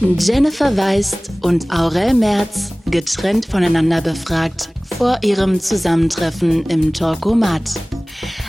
Jennifer Weist und Aurel Merz getrennt voneinander befragt vor ihrem Zusammentreffen im Talkomat.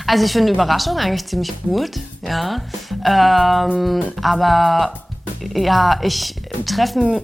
Also ich finde Überraschung eigentlich ziemlich gut, ja. Ähm, aber ja, ich treffe,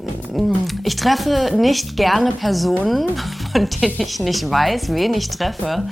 ich treffe nicht gerne Personen, von denen ich nicht weiß, wen ich treffe.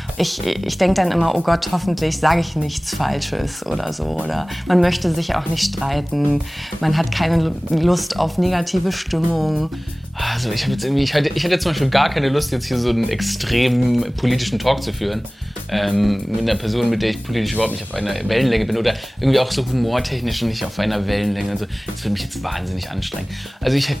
Ich, ich denke dann immer, oh Gott, hoffentlich sage ich nichts Falsches oder so. Oder man möchte sich auch nicht streiten. Man hat keine Lust auf negative Stimmung. Also ich habe jetzt irgendwie, ich hatte, ich hatte zum Beispiel gar keine Lust, jetzt hier so einen extremen politischen Talk zu führen. Ähm, mit einer Person, mit der ich politisch überhaupt nicht auf einer Wellenlänge bin oder irgendwie auch so humortechnisch nicht auf einer Wellenlänge. Also das würde mich jetzt wahnsinnig anstrengen. Also ich hätte,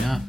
ja.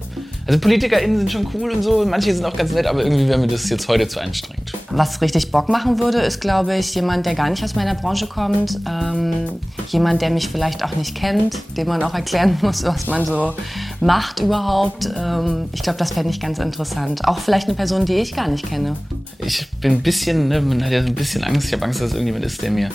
Also PolitikerInnen sind schon cool und so, manche sind auch ganz nett, aber irgendwie wäre mir das jetzt heute zu anstrengend. Was richtig Bock machen würde, ist, glaube ich, jemand, der gar nicht aus meiner Branche kommt. Ähm, jemand, der mich vielleicht auch nicht kennt, dem man auch erklären muss, was man so macht überhaupt. Ähm, ich glaube, das fände ich ganz interessant. Auch vielleicht eine Person, die ich gar nicht kenne. Ich bin ein bisschen, ne, man hat ja so ein bisschen Angst. Ich habe Angst, dass es irgendjemand ist, der mir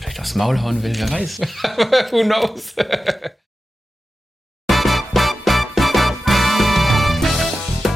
vielleicht aufs Maul hauen will. Wer weiß. Who knows?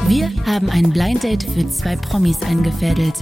Wir haben ein Blind Date für zwei Promis eingefädelt.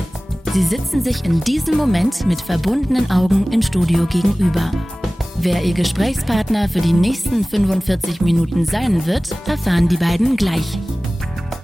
Sie sitzen sich in diesem Moment mit verbundenen Augen im Studio gegenüber. Wer ihr Gesprächspartner für die nächsten 45 Minuten sein wird, erfahren die beiden gleich.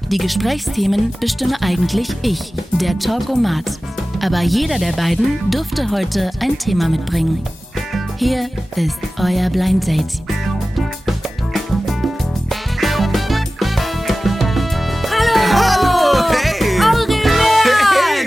Die Gesprächsthemen bestimme eigentlich ich, der Talkomat. Aber jeder der beiden dürfte heute ein Thema mitbringen. Hier ist euer Blind Date. Hallo, hey!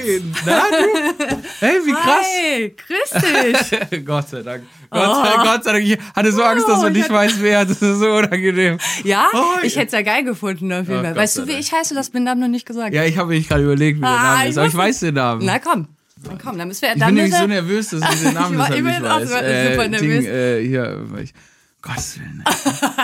Hey, na du? Hey, wie krass! Hey, grüß dich! Gott sei Dank. Gott, sei, Gott sei Dank. Ich hatte so Angst, dass man Oh, ich nicht weiß, wer. Das ist so unangenehm. Ja, Oh, ich hätte es ja geil gefunden auf jeden Oh, Fall. Weißt du, wie ich heiße? Das bin Namen noch nicht gesagt. Ja, ich habe mich gerade überlegt, wie der Ah, Name ist. Aber ich weiß den Namen. Na komm, dann komm, dann müssen wir. ich dann bin nämlich so nervös, dass ich den Namen Ich war- deshalb ich nicht bin auch weiß. so- super nervös. Ding, äh, hier, ich, Gottes Willen.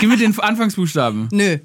Gib mir den Anfangsbuchstaben. Nö.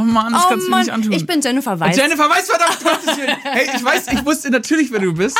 Oh Mann, das Oh kannst du Mann, nicht antun. ich bin Jennifer Weiß. Jennifer weiß verdammt, Gottes Willen. Hey, ich weiß, ich wusste natürlich, wer du bist.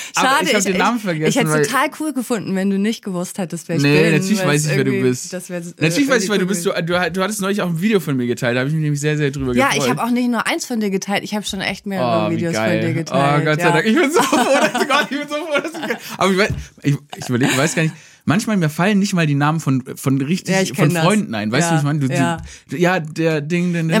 aber Schade, ich habe den Namen vergessen. Ich hätte es total cool gefunden, wenn du nicht gewusst hättest, wer ich bin. Nee, natürlich weil weiß ich, wer du bist. Äh, natürlich weiß ich, wer du bist. Du, du, du hattest neulich auch ein Video von mir geteilt, da habe ich mich nämlich sehr, sehr drüber Ja, gefreut. ich habe auch nicht nur eins von dir geteilt, ich habe schon echt mehrere Oh, Videos geil. von dir geteilt. Oh, Gott sei ja. Dank. Ich bin so froh, dass Gott, ich bin so froh, dass ich. Aber ich weiß, ich, ich überlege, ich weiß gar nicht. Manchmal mir fallen nicht mal die Namen von von richtig Ja, von das. Freunden ein. Weißt Ja, du, ich meine? Du, ja. du, ja, der Ding, den, Ja,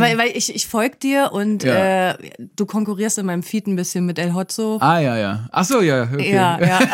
weil, weil ich, ich folg dir und äh, du konkurrierst in meinem Feed ein bisschen mit El Hotzo. Ah ja, ja. Ach so, ja, okay. Ja, ja.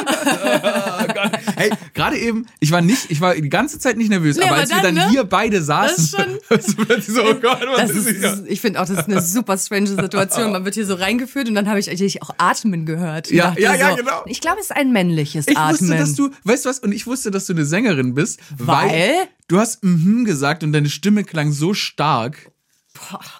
Oh Gott. Hey, gerade eben, ich war nicht, ich war die ganze Zeit nicht nervös, Nee, aber aber als wir dann, dann ne? hier beide saßen, ist schon- so, oh Gott, was Das ist, ist, hier? ich finde auch, das ist eine super strange Situation. Man wird hier so reingeführt und dann habe ich eigentlich auch Atmen gehört. Ja, ja, ja, so, genau. Ich glaube, es ist ein männliches Ich Atmen. wusste, dass du, weißt du was, und ich wusste, dass du eine Sängerin bist, Weil? du hast mhm gesagt und deine Stimme klang so stark.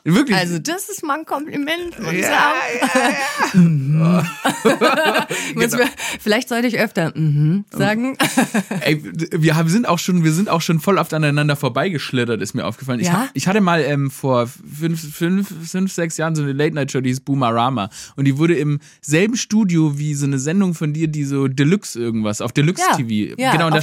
Wirklich. Also, das ist mal ein Kompliment, muss ich ja, sagen. ja, ja. Muss mir- Vielleicht sollte ich öfter mhm sagen. Ey, wir haben, sind auch schon, wir sind auch schon voll oft aneinander vorbeigeschlittert, ist mir aufgefallen. Ich, Ja? ich hatte mal ähm, vor fünf, fünf, fünf, sechs Jahren so eine Late-Night-Show, die hieß Boomerama. Und die wurde im selben Studio wie so eine Sendung von dir, die so Deluxe irgendwas, auf Deluxe TV. ja, genau, und da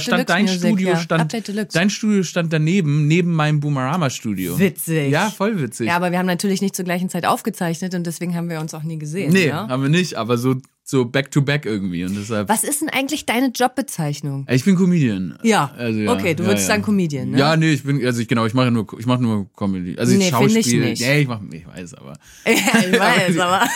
stand Deluxe dein Music, Studio, stand, dein Studio stand daneben, neben meinem Boomerama-Studio. Witzig. Ja, voll witzig. Ja, aber wir haben natürlich nicht zur gleichen Zeit aufgezeichnet und deswegen haben wir uns auch nie gesehen. nee, ja? haben wir nicht, aber so, so back-to-back irgendwie. Und deshalb. Was ist denn eigentlich deine Jobbezeichnung? Ich bin Comedian. Ja. Also, ja Okay, du ja, würdest ja. sagen Comedian, ne? Ja, nee, ich bin, also ich genau, ich mache nur, ich mache nur Comedy. Also ich Nee, find ich Schauspiel. nicht. Nee, ich mache, ich weiß, aber. Ja, ich weiß, aber.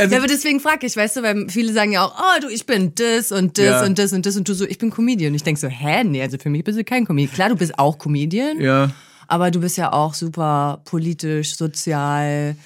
Also, Ja, aber deswegen frage ich, weißt du, weil viele sagen ja auch, oh du, ich bin das und das Ja. und das und das und du so, ich bin Comedian. Und ich denk so, hä, nee, also für mich bist du kein Comedian. Klar, du bist auch Comedian, ja. Aber du bist ja auch super politisch, sozial,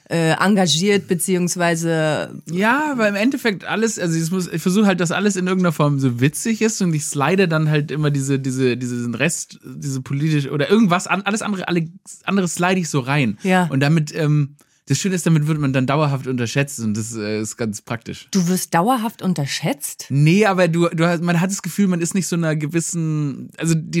äh, engagiert, beziehungsweise Ja, aber im Endeffekt alles, also ich, muss, ich versuche halt, dass alles in irgendeiner Form so witzig ist und ich slide dann halt immer diese, diese, diesen Rest, diese politisch oder irgendwas an, alles andere, alle andere slide ich so rein. Ja. Und damit, ähm, das Schöne ist, damit wird man dann dauerhaft unterschätzt und das äh, ist ganz praktisch. du wirst dauerhaft unterschätzt. Nee, aber du, du hast, man hat das Gefühl, man ist nicht so einer gewissen, also die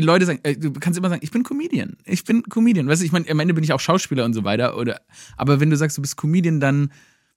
Leute sagen, äh, du kannst immer sagen, ich bin Comedian, ich bin Comedian, weißt du, ich meine, am Ende bin ich auch Schauspieler und so weiter, oder, aber wenn du sagst, du bist Comedian, dann,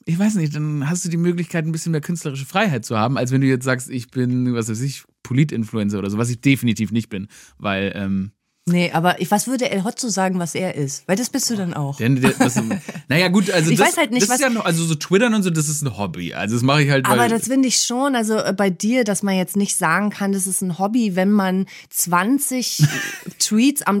ich weiß nicht, dann hast du die Möglichkeit, ein bisschen mehr künstlerische Freiheit zu haben, als wenn du jetzt sagst, ich bin, was weiß ich, Polit-Influencer oder so, was ich definitiv nicht bin, weil ähm, Nee, aber ich, was würde El Hotzo sagen, was er ist? Weil das bist du dann auch. der, das, naja gut, also Ich das, weiß halt nicht, das was- ist ja noch, also so Twittern und so, das ist ein Hobby. Also das mache ich halt, Aber das finde ich schon, also äh, bei dir, dass man jetzt nicht sagen kann, das ist ein Hobby, wenn man 20 Tweets am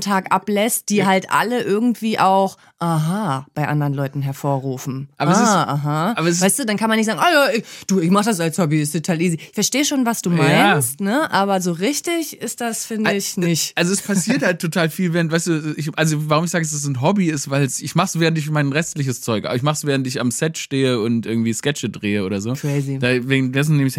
Tag ablässt, die halt alle irgendwie auch aha bei anderen Leuten hervorrufen. Aber es ah, ist- aha. aber es weißt du, dann kann man nicht sagen, ah ja, ich, du, ich mach das als Hobby, ist total easy. Ich verstehe schon, was du meinst, ne? Aber so richtig ist das, finde ich, nicht. Also es passiert halt total viel, während, weißt du, ich, also warum ich sage, es ist ein Hobby, ist, weil es, ich mach's während ich mein restliches Zeug, ich mach's während ich am Set stehe und irgendwie Sketche drehe oder so. Crazy. Da, währenddessen nehme ich das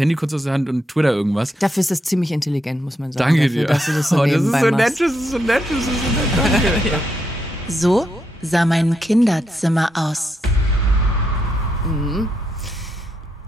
Handy kurz aus der Hand und Twitter irgendwas. Dafür ist das ziemlich intelligent, muss man sagen. Danke dafür, dir. Dass du das so oh, das ist so nett, das ist so nett, das ist so nett, danke. So sah mein Kinderzimmer aus.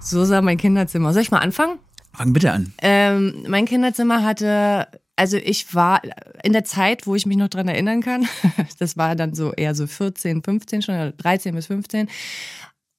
So sah mein Kinderzimmer. Soll ich mal anfangen? Fang bitte an. Ähm, mein Kinderzimmer hatte, also ich war in der Zeit, wo ich mich noch dran erinnern kann, das war dann so eher so 14, 15 schon, oder 13 bis 15,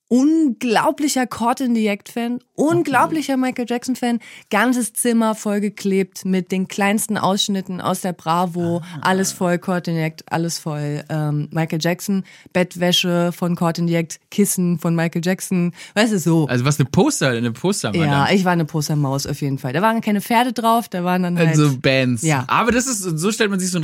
unglaublicher Caught in the Act-Fan, unglaublicher Michael Jackson-Fan, ganzes Zimmer vollgeklebt mit den kleinsten Ausschnitten aus der Bravo, alles voll Caught in the Act, alles voll ähm, Michael Jackson, Bettwäsche von Caught in the Act, Kissen von Michael Jackson, weißt du, so. Also was eine Poster, eine Poster Ja, ich war eine Postermaus auf jeden Fall. Da waren keine Pferde drauf, da waren dann halt. Also Bands. Ja. Aber das ist, so stellt man sich so ein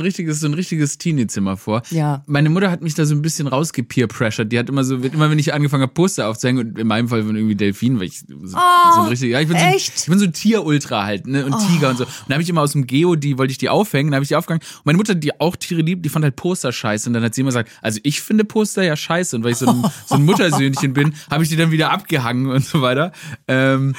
richtiges, so ein richtiges Teenie-Zimmer vor. Ja. Meine Mutter hat mich da so ein bisschen rausgepeer-pressured. Die hat immer so, immer wenn ich angefangen habe, Poster aufzuhängen, und in meinem Fall von irgendwie Delfin, weil ich so, so ein richtig, ja, ich bin so, Oh? Oh. ich bin so ein Tier-Ultra halt, ne, und Tiger und so. Und da habe ich immer aus dem Geo, die wollte ich die aufhängen, da habe ich die aufgehangen. Und meine Mutter, die auch Tiere liebt, die fand halt Poster scheiße. Und dann hat sie immer gesagt, also ich finde Poster ja scheiße. Und weil ich so ein, so ein Muttersöhnchen bin, habe ich die dann wieder abgehangen und so weiter. Ähm,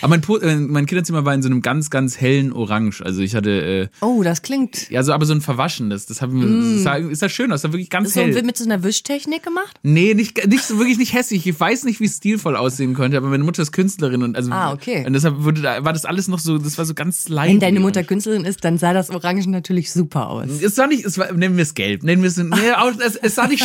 aber mein, po äh, mein Kinderzimmer war in so einem ganz, ganz hellen Orange. Also ich hatte, äh, oh, das klingt ja, so aber so ein verwaschenes. Das haben wir, das sah, ist das schön aus, das sah wirklich ganz so hell. mit so einer Wischtechnik gemacht. Nee, nicht, nicht so wirklich nicht hässlich. Ich weiß nicht, wie stilvoll aussehen könnte, aber meine Mutter ist Künstlerin und also Ah, okay. und deshalb wurde da, war das alles noch so, das war so ganz leicht. Wenn deine Mutter Künstlerin ist, dann sah das Orange natürlich super aus. es sah nicht, es war, nennen wir es gelb, nennen wir es, nee, es, es sah nicht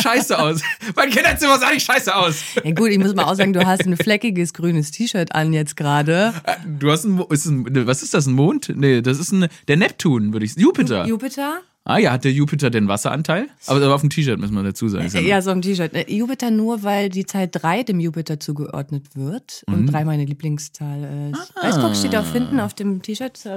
scheiße aus. mein Kinderzimmer sah nicht scheiße aus. Ja gut, ich muss mal auch sagen, du hast ein fleckiges grünes T-Shirt an jetzt gerade. Du hast ein, ist ein, was ist das, ein Mond? Nee, das ist ein, der Neptun, würde ich, Jupiter. Jupiter? Ah ja, hat der Jupiter den Wasseranteil? Aber, aber auf dem T-Shirt müssen wir dazu sagen. Ja Ja, so ein T-Shirt. Äh, Jupiter nur, weil die Zahl 3 dem Jupiter zugeordnet wird Mhm. und 3 meine Lieblingszahl ist. Ah. Weißt du, guck, steht auch hinten auf dem T-Shirt ja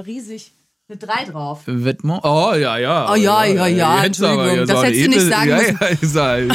riesig eine 3 drauf. Vêtements? Oh, ja, ja. Oh, ja, ja, ja, du Entschuldigung, so das eine hättest du nicht sagen ja, müssen. Ja, ja.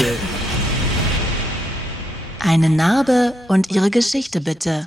Eine Narbe und ihre Geschichte bitte.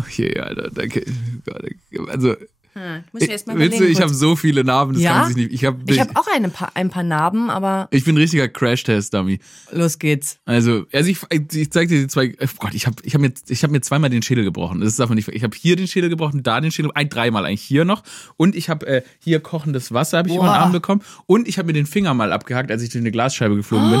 Okay, Alter, danke. Gott, Also, Muss ich erst mal ich habe so viele Narben, das Ja? kann sich nicht. Ich habe Ich habe auch eine, paar- ein paar Narben, aber ich bin ein richtiger Crash-Test-Dummy. los geht's. Also, also ich, ich zeig dir die zwei. Oh Gott, ich habe ich hab mir, ich hab mir zweimal den Schädel gebrochen. Das darf man nicht. Ich habe hier den Schädel gebrochen, da den Schädel, ein dreimal eigentlich hier noch. Und ich habe äh, hier kochendes Wasser habe ich über den Boah. Arm bekommen. Und ich habe mir den Finger mal abgehackt, als ich durch eine Glasscheibe geflogen bin.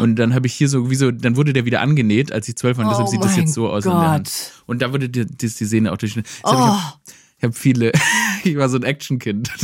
Und dann habe ich hier so, wie so, dann wurde der wieder angenäht, als ich zwölf war. Und deshalb Oh sieht das jetzt so aus. Und da wurde die, die, die Sehne auch durch. Ich hab, ich habe viele. ich war so ein Actionkind.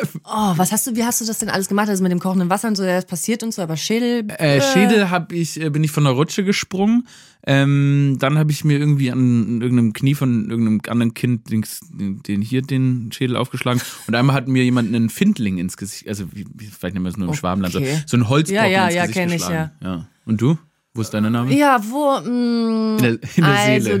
Oh, was hast du, wie hast du das denn alles gemacht? Also mit dem kochenden Wasser und so, ja, das passiert und so, aber Schädel. Äh, Schädel hab ich, äh, bin ich von der Rutsche gesprungen. Ähm, dann habe ich mir irgendwie an irgendeinem Knie von irgendeinem anderen Kind dings, den hier den Schädel aufgeschlagen. Und einmal hat mir jemand einen Findling ins Gesicht, also wie, vielleicht nennen wir es nur im Schwabenland, so, Okay. so ein Holzbrocken Ja, ja, ins ja, Gesicht kenn ich, geschlagen. ja. Und du? Wo ist deine Name? Ja, wo, mh, In der, in der also Seele.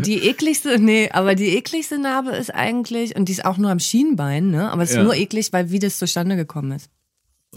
die ekligste, nee, aber die ekligste Narbe ist eigentlich, und die ist auch nur am Schienbein, ne? Aber es ist Ja. nur eklig, weil wie das zustande gekommen ist.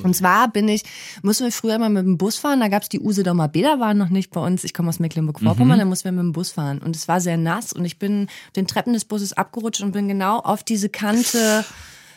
Und zwar bin ich, mussten wir früher mal mit dem Bus fahren, da gab's die Usedomer Bäder, waren noch nicht bei uns. Ich komme aus Mecklenburg-Vorpommern, da mussten wir mit dem Bus fahren. Und es war sehr nass und ich bin den Treppen des Busses abgerutscht und bin genau auf diese Kante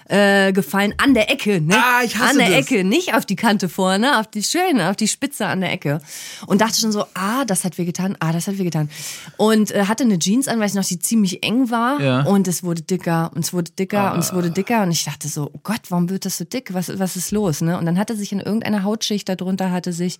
äh, gefallen, an der Ecke, ne? Ah, ich hasse An der das. Ecke, nicht auf die Kante vorne, auf die schöne, auf die Spitze an der Ecke. Und dachte schon so, ah, das hat wehgetan, ah, das hat wehgetan. Und äh, hatte eine Jeans an, weiß ich noch, die ziemlich eng war. Ja. Und es wurde dicker und es wurde dicker und es wurde dicker. Und ich dachte so, oh Gott, warum wird das so dick? Was, was ist los? Ne? Und dann hatte sich in irgendeiner Hautschicht darunter hatte sich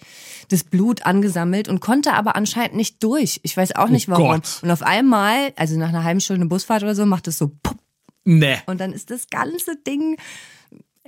das Blut angesammelt und konnte aber anscheinend nicht durch. Ich weiß auch nicht warum. Gott. Und auf einmal, also nach einer halben Stunde Busfahrt oder so, macht es so pupp nee. und dann ist das ganze Ding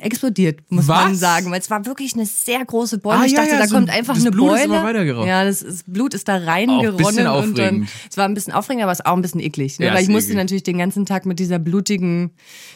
explodiert, muss man Was? sagen. Weil es war wirklich eine sehr große Beule. Ah, ich ja, dachte, ja, da so kommt ein- einfach das eine Blut ist Beule. immer weitergeraucht. Ja, das, das Blut ist da reingeronnen. und dann, es war ein bisschen aufregend, aber es ist auch ein bisschen eklig. Ne? Ja, Weil ist ich musste eklig. natürlich den ganzen Tag mit dieser blutigen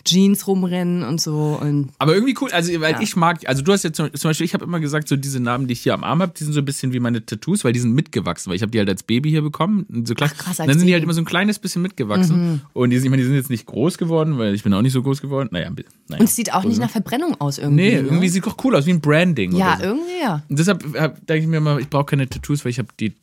Jeans rumrennen und so. Und Aber irgendwie cool, also weil ich mag, also du hast jetzt zum Beispiel, ich habe immer gesagt, so diese Narben, die ich hier am Arm habe, die sind so ein bisschen wie meine Tattoos, weil die sind mitgewachsen, weil ich habe die halt als Baby hier bekommen. So klein, Ach, krass, als dann sind die Baby. halt immer so ein kleines bisschen mitgewachsen. Und die, sind- ich meine, die sind jetzt nicht groß geworden, weil ich bin auch nicht so groß geworden. Naja, ein bi- naja. und es sieht auch nicht nach Verbrennung aus irgendwie. Nee, ne? irgendwie sieht doch cool aus, wie ein Branding. Ja, so. irgendwie ja. Und deshalb hab- denke ich mir immer, ich brauche keine Tattoos, weil ich habe die,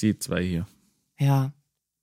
die zwei hier. Ja.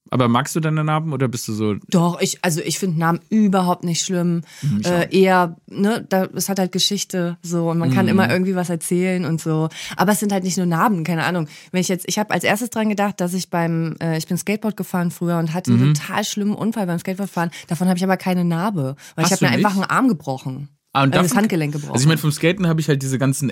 Aber magst du deine Narben oder bist du so. Doch, ich, also ich finde Namen überhaupt nicht schlimm. Äh, eher, ne, da, es hat halt Geschichte so und man kann immer irgendwie was erzählen und so. Aber es sind halt nicht nur Narben, keine Ahnung. Wenn ich jetzt, ich habe als erstes dran gedacht, dass ich beim, äh, ich bin Skateboard gefahren früher und hatte einen total schlimmen Unfall beim Skateboardfahren. Davon habe ich aber keine Narbe, weil Hast ich habe mir du einfach nicht? einen Arm gebrochen. Ah, und Äh, das Handgelenk gebrochen. Also ich meine, vom Skaten habe ich halt diese ganzen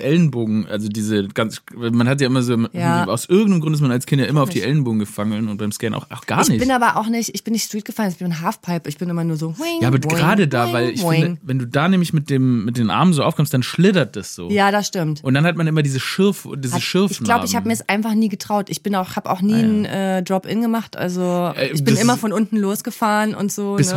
Ellenbogen, also diese ganz, man hat ja immer so, Ja. aus irgendeinem Grund ist man als Kind ja immer auf die Ellenbogen gefangen und beim Skaten auch, auch gar ich nicht. bin aber auch nicht, ich bin nicht Street gefahren, ich bin ein Halfpipe, ich bin immer nur so. Wing, ja, aber boing, gerade da, boing, weil ich boing. finde, wenn du da nämlich mit dem, mit den Armen so aufkommst, dann schlittert das so. Ja, das stimmt. Und dann hat man immer diese Schirf, diese Hat- Schirfnarben. Ich glaube, ich habe mir es einfach nie getraut. Ich bin auch, habe auch nie einen äh, Drop-in gemacht. Also Äh, ich bin das immer von unten losgefahren und so. Bis ne?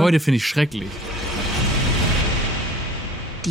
heute finde ich schrecklich.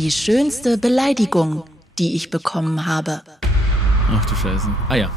Die schönste Beleidigung, die ich bekommen habe. Ach du Scheiße. Ah ja.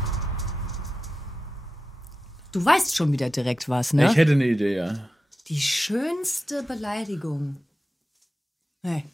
Du weißt schon wieder direkt was, ne? Ich hätte eine Idee, ja. Die schönste Beleidigung. Hey.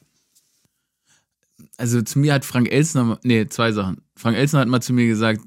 Also zu mir hat Frank Elsner, nee, zwei Sachen. Frank Elsner hat mal zu mir gesagt,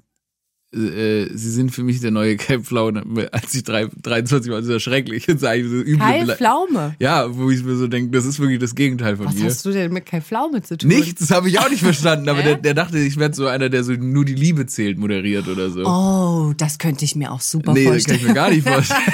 äh, sie sind für mich der neue Kai Pflaume, als ich drei, 23 war, das ist ja schrecklich. Das ist so üble Kai Pflaume. Ja, wo ich mir so denke, das ist wirklich das Gegenteil von Was mir. hast du denn mit Kai Pflaume zu tun? Nichts, das habe ich auch nicht verstanden, aber der, der dachte, ich werde so einer, der so nur die Liebe zählt, moderiert oder so. Oh, das könnte ich mir auch super nee, das kann ich vorstellen. mir gar nicht vorstellen.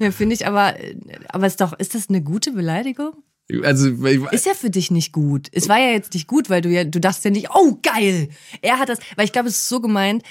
Ja, Finde ich aber, aber ist doch, ist das eine gute Beleidigung? Also, Ist ja für dich nicht gut. Es war ja jetzt nicht gut, weil du ja, du dachtest ja nicht, oh geil, er hat das, weil ich glaube, es ist so gemeint,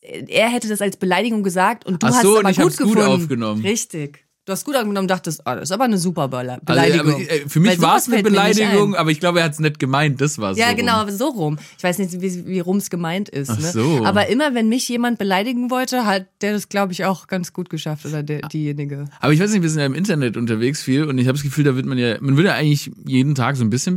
er hätte das als Beleidigung gesagt und du Ach hast so, es und aber ich gut hab's gut gefunden. aufgenommen. Richtig. Du hast gut angenommen und dachtest, ah, das ist aber eine super Bele also, Beleidigung. aber, äh, für mich war es eine Beleidigung, aber ich glaube, er hat es nicht gemeint, das war so. Ja, genau, aber so rum. Ich weiß nicht, wie, wie rum es gemeint ist. Ach ne? so. Aber immer, wenn mich jemand beleidigen wollte, hat der das, glaube ich, auch ganz gut geschafft oder der, diejenige. Aber ich weiß nicht, wir sind ja im Internet unterwegs viel und ich habe das Gefühl, da wird man ja, man wird ja eigentlich jeden Tag so ein bisschen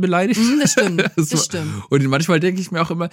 beleidigt. Mhm, das stimmt, das war- stimmt. Und manchmal denke ich mir auch immer,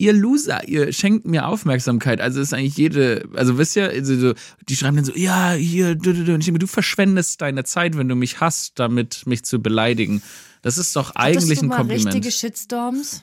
ihr Loser, ihr schenkt mir Aufmerksamkeit. Also ist eigentlich jede, also wisst ihr, also so, die schreiben dann so, ja, hier, du, du, du. Und ich denke du verschwendest deine Zeit, wenn du mich hast, damit mich zu beleidigen. Das ist doch eigentlich Hattest du ein mal Kompliment. richtige Shitstorms?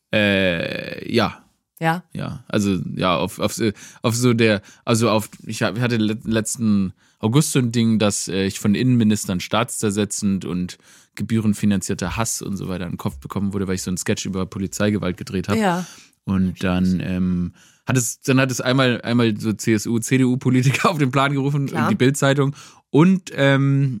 Äh, ja. Ja. Ja, also ja, auf, auf, so- auf so der, also auf, ich hatte le- letzten August so ein Ding, dass äh, ich von Innenministern staatszersetzend und gebührenfinanzierter Hass und so weiter in den Kopf bekommen wurde, weil ich so einen Sketch über Polizeigewalt gedreht habe. Ja. Und dann ähm, hat es, dann hat es einmal, einmal so CSU, CDU-Politiker auf den Plan gerufen, Klar. die Bildzeitung und ähm,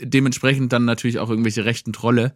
dementsprechend dann natürlich auch irgendwelche rechten Trolle,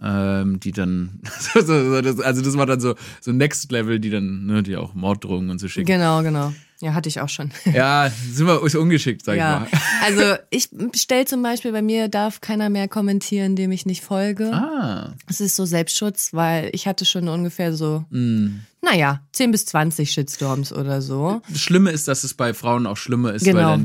ähm, die dann, also das war dann so, so Next Level, die dann, ne, die auch Morddrohungen und so schicken. Genau, genau. Ja, hatte ich auch schon. Ja, sind wir ist ungeschickt, sag Ja, ich mal. also ich stelle zum Beispiel, bei mir darf keiner mehr kommentieren, dem ich nicht folge. Ah, Es ist so Selbstschutz, weil ich hatte schon ungefähr so, Mm. Naja, 10 bis 20 Shitstorms oder so. das Schlimme ist, dass es bei Frauen auch schlimmer ist, Genau. weil dann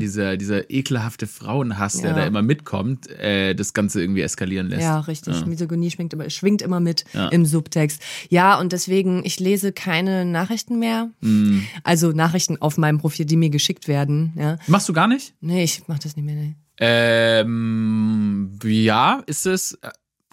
dieser, dieser ekelhafte Frauenhass, der Ja. da immer mitkommt, äh, das Ganze irgendwie eskalieren lässt. Ja, richtig. Misogynie schwingt immer, schwingt immer mit Ja. im Subtext. Ja, und deswegen, ich lese keine Nachrichten mehr. Mm. Also Nachrichten auf meinem Profil, die mir geschickt werden. Ja. Machst du gar nicht? Nee, ich mach das nicht mehr. Nee. Ähm, ja, ist es.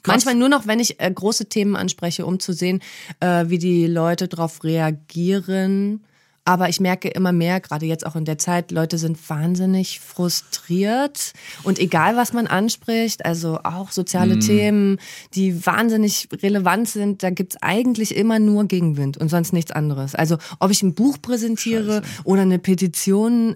Manchmal nur noch, wenn ich äh, große Themen anspreche, um zu sehen, äh, wie die Leute darauf reagieren. Aber ich merke immer mehr, gerade jetzt auch in der Zeit, Leute sind wahnsinnig frustriert. Und egal, was man anspricht, also auch soziale Themen, die wahnsinnig relevant sind, da gibt's eigentlich immer nur Gegenwind und sonst nichts anderes. Also ob ich ein Buch präsentiere oder eine Petition,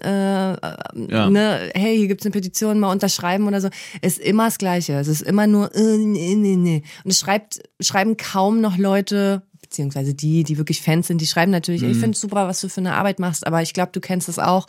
äh, Ja. ne, hey, hier gibt's eine Petition, mal unterschreiben oder so, ist immer das Gleiche. Es ist immer nur, äh, nee, nee, nee. Und es schreibt, schreiben kaum noch Leute, beziehungsweise die, die wirklich Fans sind, die schreiben natürlich, Mhm. ich finde super, was du für eine Arbeit machst, aber ich glaube, du kennst es auch.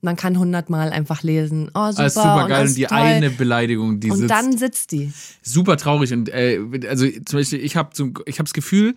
man kann hundertmal einfach lesen. Oh, super. Alles super geil alles und die toll. eine Beleidigung, die Und sitzt dann sitzt die. super traurig und äh, also zum Beispiel ich habe ich habe das Gefühl,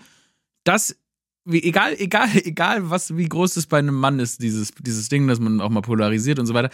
dass wie, egal egal egal was wie groß es bei einem Mann ist dieses dieses Ding, dass man auch mal polarisiert und so weiter.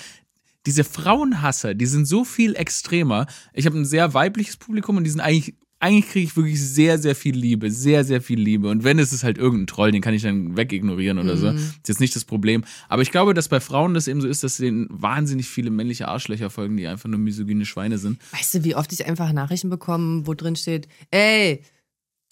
Diese Frauenhasser, die sind so viel extremer. Ich habe ein sehr weibliches Publikum und die sind eigentlich eigentlich kriege ich wirklich sehr, sehr viel Liebe, sehr, sehr viel Liebe. Und wenn es ist halt irgendein Troll, den kann ich dann wegignorieren oder so. Ist jetzt nicht das Problem. Aber ich glaube, dass bei Frauen das eben so ist, dass denen wahnsinnig viele männliche Arschlöcher folgen, die einfach nur misogyne Schweine sind. Weißt du, wie oft ich einfach Nachrichten bekomme, wo drin steht, ey,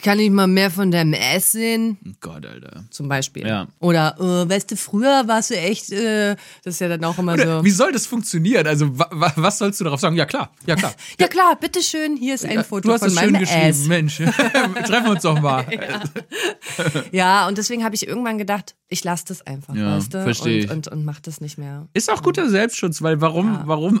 kann ich mal mehr von deinem Ass sehen? Oh Gott, Alter. Zum Beispiel. Ja. Oder, äh, weißt du, früher warst du echt, äh, das ist ja dann auch immer so. Wie soll das funktionieren? Also, wa wa was sollst du darauf sagen? Ja, klar, ja, klar. Ja klar, bitteschön, hier ist ein Ja, Foto du hast von das schön geschrieben, Ass. Mensch. Treffen wir uns doch mal. Ja, und deswegen habe ich irgendwann gedacht, ich lasse das einfach, Ja, weißt du? versteh und, und, und mach das nicht mehr. Ist auch guter Selbstschutz, weil warum, Ja. warum,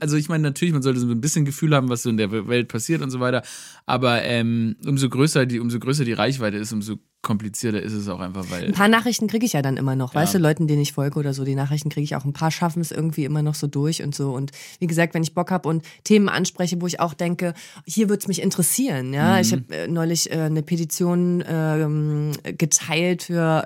also ich meine, natürlich, man sollte so ein bisschen Gefühl haben, was so in der Welt passiert und so weiter. Aber ähm, umso größer die, umso größer die Reichweite ist, umso komplizierter ist es auch einfach, weil. Ein paar Nachrichten kriege ich ja dann immer noch, weißt Ja. du, Leuten, denen ich folge oder so, die Nachrichten kriege ich auch. Ein paar schaffen es irgendwie immer noch so durch und so. Und wie gesagt, wenn ich Bock habe und Themen anspreche, wo ich auch denke, hier wird's mich interessieren. Ja, Mhm. ich habe äh, neulich äh, eine Petition ähm, geteilt für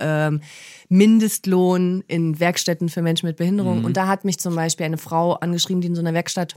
ähm, Mindestlohn in Werkstätten für Menschen mit Behinderung. Mhm. Und da hat mich zum Beispiel eine Frau angeschrieben, die in so einer Werkstatt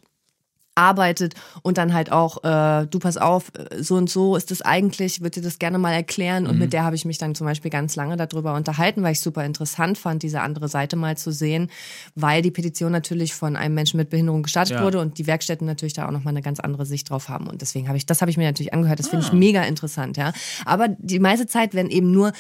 arbeitet und dann halt auch, äh, du pass auf, äh, so und so ist es eigentlich, würde dir das gerne mal erklären. Und mit der habe ich mich dann zum Beispiel ganz lange darüber unterhalten, weil ich super interessant fand, diese andere Seite mal zu sehen, weil die Petition natürlich von einem Menschen mit Behinderung gestartet Ja. wurde und die Werkstätten natürlich da auch nochmal eine ganz andere Sicht drauf haben. Und deswegen habe ich, das habe ich mir natürlich angehört, das finde ich mega interessant, ja. Aber die meiste Zeit, wenn eben nur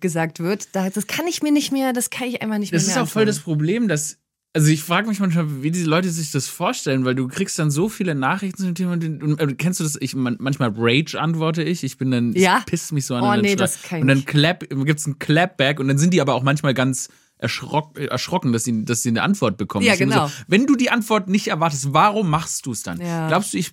gesagt wird, da- das kann ich mir nicht mehr, das kann ich einfach nicht Das mehr ist mehr auch voll das Problem, dass. Also ich frage mich manchmal, wie diese Leute sich das vorstellen, weil du kriegst dann so viele Nachrichten zu dem Thema. Und, äh, kennst du das? Ich man, manchmal Rage antworte ich. Ich bin dann, Ja? es pisst mich so an. Oh, und dann nee, das kann ich Und dann clap, gibt's ein Clapback und dann sind die aber auch manchmal ganz erschrock, erschrocken, dass sie, dass sie eine Antwort bekommen. Ja, immer genau. So, wenn du die Antwort nicht erwartest, warum machst du es dann? Ja. Glaubst du, ich,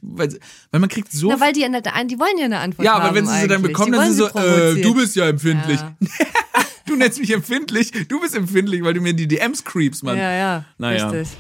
weil, weil man kriegt so Na, weil die, die wollen ja eine Antwort ja, aber wenn sie sie dann bekommen, Die dann sind sie so, äh, du bist ja empfindlich. Ja. du nennst mich empfindlich, du bist empfindlich, weil du mir die DMs creeps, Mann. Ja, ja, Naja. richtig.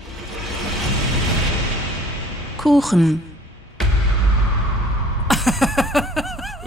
Kuchen.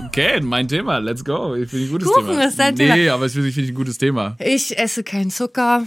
Okay, mein Thema, let's go. Ich finde ein gutes Kuchen Thema. ist dein nee, Thema. aber ich finde ich ein gutes Thema. Ich esse keinen Zucker,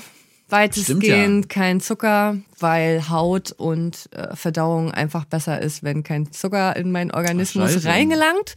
weitestgehend ja. kein Zucker, weil Haut und äh, Verdauung einfach besser ist, wenn kein Zucker in meinen Organismus Scheiße. reingelangt.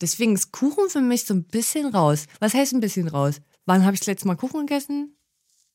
Deswegen ist Kuchen für mich so ein bisschen raus. Was heißt ein bisschen raus? Wann habe ich das letzte Mal Kuchen gegessen?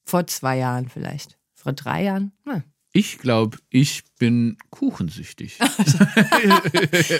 Vor zwei Jahren vielleicht. Vor drei Jahren? Hm. Ich glaube, ich bin kuchensüchtig.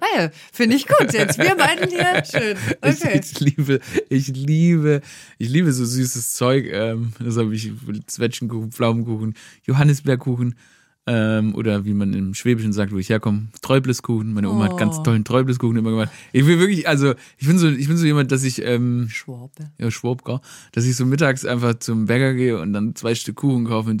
Ah Finde ich gut. Jetzt wir beiden hier. Schön. Okay. Ich, ich liebe, ich liebe, ich liebe so süßes Zeug. Ähm, das habe ich Zwetschgenkuchen, Pflaumenkuchen, Johannisbeerkuchen. Ähm, oder wie man im Schwäbischen sagt, wo ich herkomme, Träubleskuchen. Meine Oma hat ganz Oh. tollen Träubleskuchen immer gemacht. Ich will wirklich, also ich bin so, ich bin so jemand, dass ich ähm, Schwabe. ja, Schwabka, dass ich so mittags einfach zum Bäcker gehe und dann zwei Stück Kuchen kaufe und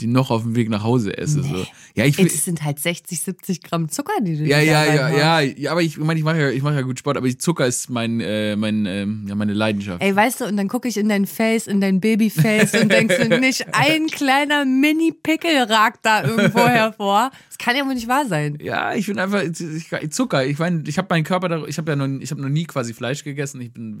die noch auf dem Weg nach Hause esse. So. Ja, ich das sind halt 60, 70 Gramm Zucker, die du ja, ja, ja, ja, ja, aber ich meine, ich mache ja, ich mache ja gut Sport, aber Zucker ist mein, äh, mein, ähm, ja, meine Leidenschaft. Ey, weißt du, und dann gucke ich in dein Face, in dein Babyface und denkst du nicht, ein kleiner Mini-Pickel ragt da irgendwo hervor. Das kann ja wohl nicht wahr sein. Ja, ich bin einfach ich, Zucker. Ich meine, ich habe meinen Körper, da, ich habe ja noch, ich habe noch nie quasi Fleisch gegessen. Ich bin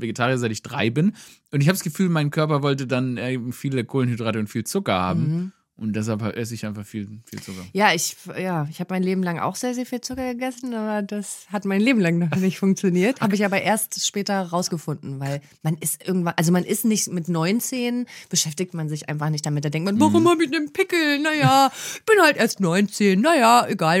Vegetarier, seit ich drei bin. Und ich habe das Gefühl, mein Körper wollte dann äh, viele Kohlenhydrate und viel Zucker haben. Und deshalb esse ich einfach viel, viel Zucker. Ja, ich, ja, ich habe mein Leben lang auch sehr, sehr viel Zucker gegessen, aber das hat mein Leben lang noch nicht funktioniert. Habe ich aber erst später rausgefunden, weil man ist irgendwann, also man ist nicht mit 19, beschäftigt man sich einfach nicht damit. Da denkt man, warum habe ich einen Pickel? Naja, ich bin halt erst 19, naja, egal,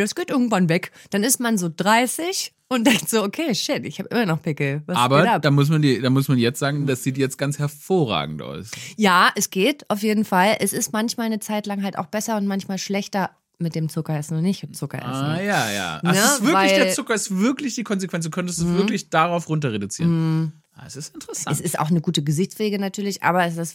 das geht irgendwann weg. Dann ist man so 30 und denkt so, okay, shit, ich habe immer noch Pickel. Was Aber ab? da muss man die, da muss man jetzt sagen, das sieht jetzt ganz hervorragend aus. Ja, es geht auf jeden Fall. Es ist manchmal eine Zeit lang halt auch besser und manchmal schlechter mit dem Zucker essen und nicht Zucker essen. Ah, ja, ja. Ne, es ist wirklich, weil- der Zucker ist wirklich die Konsequenz. Du könntest es wirklich darauf runter reduzieren. Das ist interessant. Es ist auch eine gute Gesichtspflege natürlich, aber es ist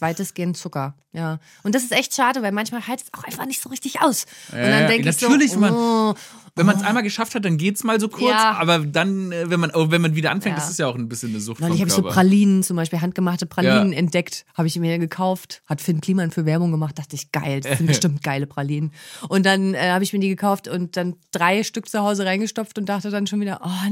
weitestgehend Zucker. Ja. Und das ist echt schade, weil manchmal hält es auch einfach nicht so richtig aus. und Ja, dann denke ich so, natürlich, man- oh, Wenn man es einmal geschafft hat, dann geht's mal so kurz, Ja. aber dann, äh, wenn man, oh, wenn man wieder anfängt, Ja. das ist ja auch ein bisschen eine Sucht Neulich vom habe ich so. Pralinen, zum Beispiel handgemachte Pralinen Ja. entdeckt, habe ich mir gekauft. Hat Finn Kliman für Werbung gemacht, dachte ich, geil, das sind bestimmt geile Pralinen. Und dann äh, habe ich mir die gekauft und dann drei Stück zu Hause reingestopft und dachte dann schon wieder, oh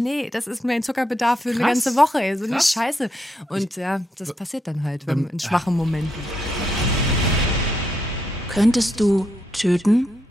nee, das ist mein Zuckerbedarf für eine Krass. ganze Woche, so eine Krass. Scheiße. Und ja, das passiert dann halt wenn, in schwachen Momenten. Könntest du töten?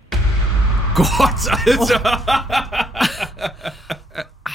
Gott, Alter!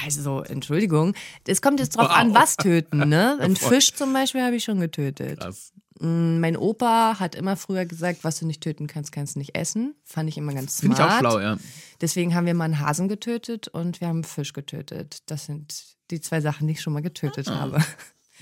Also, Entschuldigung, es kommt jetzt drauf an, was töten, ne? Ein Fisch zum Beispiel habe ich schon getötet. Krass. Mm, Mein Opa hat immer früher gesagt, was du nicht töten kannst, kannst du nicht essen. Fand ich immer ganz Finde smart. ich auch schlau, ja. Deswegen haben wir mal einen Hasen getötet und wir haben einen Fisch getötet. Das sind die zwei Sachen, die ich schon mal getötet Ah. habe.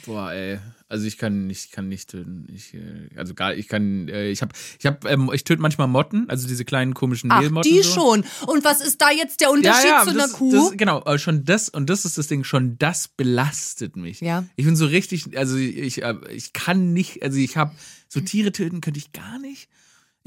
Boah, ey. Also ich kann nicht, kann nicht töten. Ich, äh, also gar, ich kann, äh, ich hab, ich hab, ähm, ich töte manchmal Motten, also diese kleinen komischen Ach, Mehlmotten. die so. schon. Und was ist da jetzt der Unterschied ja, ja, zu das, einer Kuh? Das, genau, schon das, und das ist das Ding, schon das belastet mich. Ja. Ich bin so richtig, also ich, äh, ich kann nicht, also ich habe, so Tiere töten könnte ich gar nicht.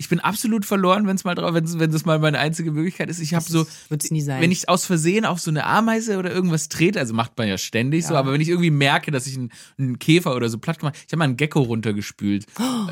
Ich bin absolut verloren, wenn es mal drauf, wenn das mal meine einzige Möglichkeit ist. Ich habe so, wird's nie sein. wenn ich aus Versehen auf so eine Ameise oder irgendwas trete, also macht man ja ständig so, aber wenn ich irgendwie merke, dass ich einen, einen Käfer oder so platt gemacht, ich habe mal einen Gecko runtergespült,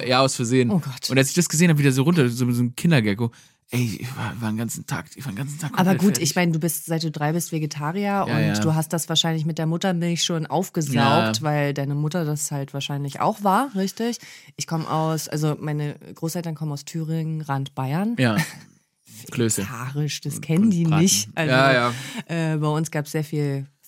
ja aus Versehen. Oh Gott. Und als ich das gesehen habe, wieder so runter, so, so ein Kindergecko, ey, ich war, war den ganzen Tag, ich war den ganzen Tag. Aber gut, fertig. ich meine, du bist seit du drei bist Vegetarier Ja, und ja. du hast das wahrscheinlich mit der Muttermilch schon aufgesaugt, Ja. weil deine Mutter das halt wahrscheinlich auch war, richtig? Ich komme aus, also meine Großeltern kommen aus Thüringen, Rand Bayern. Ja. Klöße. Vegetarisch, das kennen die Braten. nicht. Also, Ja, ja. Äh, bei uns gab es sehr viel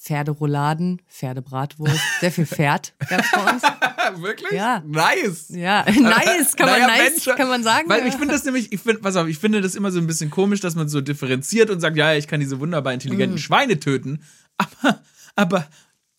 Pferderouladen, Pferdebratwurst, sehr viel Pferd gab's bei uns. Wirklich? Ja. Nice. Ja, nice, kann man Naja, nice, Mensch, kann man sagen. Weil ja. ich finde das nämlich, ich finde, pass auf, ich finde das immer so ein bisschen komisch, dass man so differenziert und sagt, ja, ich kann diese wunderbar intelligenten Schweine töten, aber, aber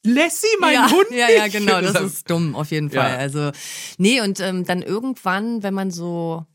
Lassie, mein ja, Hund Ja, ja, genau, das ist dumm, auf jeden Ja. Fall. Also, nee, und ähm, dann irgendwann, wenn man so,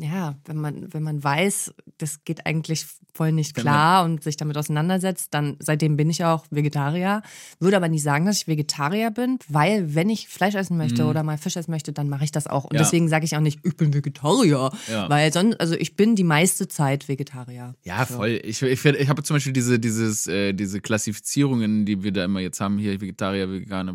ja, wenn man, wenn man weiß, das geht eigentlich voll nicht klar und sich damit auseinandersetzt, dann seitdem bin ich auch Vegetarier. Würde aber nie sagen, dass ich Vegetarier bin, weil wenn ich Fleisch essen möchte oder mal Fisch essen möchte, dann mache ich das auch. Und. Ja. deswegen sage ich auch nicht, ich bin Vegetarier. Ja. Weil sonst, also ich bin die meiste Zeit Vegetarier. Ja, voll. Ich, ich, ich habe zum Beispiel diese, dieses, äh, diese Klassifizierungen, die wir da immer jetzt haben, hier Vegetarier, Veganer,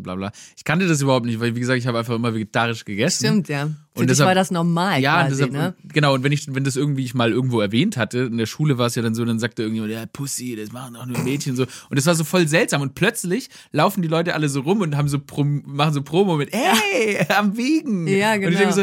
bla bla. Ich kannte das überhaupt nicht, weil wie gesagt, ich habe einfach immer vegetarisch gegessen. Stimmt, ja. Für Und dich deshalb- war das normal Ja, quasi, deshalb, ne? genau, und wenn ich, wenn das irgendwie ich mal irgendwo erwähnt hatte, in der Schule war es ja dann so, dann sagte irgendjemand, ja, Pussy, das machen auch nur Mädchen so. Und das war so voll seltsam. Und plötzlich laufen die Leute alle so rum und haben so Prom machen so Promo mit, hey, am Vegan. Ja, Und ich genau. denke so,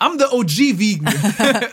I'm the OG Vegan.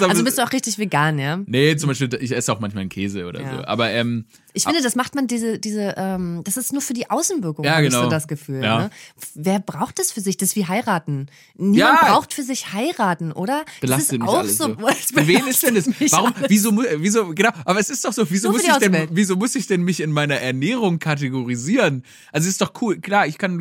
Also bist du auch richtig vegan, ja? Nee, zum Beispiel, ich esse auch manchmal einen Käse oder Ja. so. Aber ähm, Ich finde, das macht man diese, diese, ähm, das ist nur für die Außenwirkung, Ja, genau. so das Gefühl. Ja. Ne? Wer braucht das für sich? Das ist wie heiraten. Niemand Ja. braucht für sich heiraten, oder? belastet das mich ist auch alles so. so. wen ist denn das? Warum? alles. Wieso, wieso? Genau. Aber es ist doch so. Wieso Nur muss ich denn? Wieso muss ich denn mich in meiner Ernährung kategorisieren? Also es ist doch cool. Klar, ich kann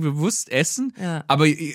bewusst essen, Ja. aber äh,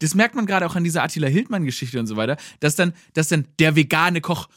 das merkt man gerade auch an dieser Attila Hildmann-Geschichte und so weiter, dass dann, dass dann der vegane Koch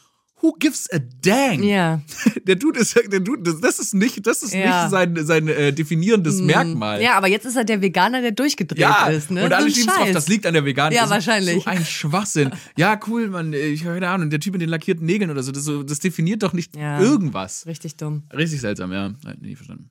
Who gives a dang? Ja. Der tut es, der tut das, das ist nicht, das ist Ja. nicht sein, sein äh, definierendes Merkmal. Ja, aber jetzt ist er der Veganer, der durchgedreht Ja, ist. Ne? und alle schieben es drauf, Scheiß. das liegt an der veganen. Ja, Das ist wahrscheinlich. So ein Schwachsinn. Ja, cool, man, ich habe keine Ahnung, der Typ mit den lackierten Nägeln oder so, das, so, das definiert doch nicht Ja. irgendwas. Richtig dumm. Richtig seltsam, ja. Halt nie verstanden.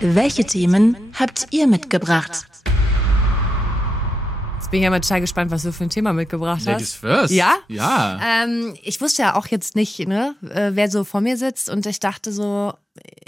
Welche Themen habt ihr mitgebracht? Jetzt bin ich ja mal total gespannt, was du für ein Thema mitgebracht Ladies hast. first. Ja? Ja. Ähm, ich wusste ja auch jetzt nicht, ne, äh, wer so vor mir sitzt und ich dachte so,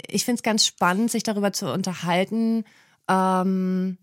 ich finde es ganz spannend, sich darüber zu unterhalten, ähm,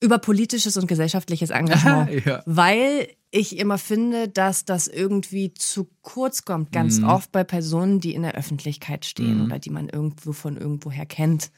über politisches und gesellschaftliches Engagement. Ja. Weil ich immer finde, dass das irgendwie zu kurz kommt, ganz Mhm. oft bei Personen, die in der Öffentlichkeit stehen oder die man irgendwo von irgendwoher kennt.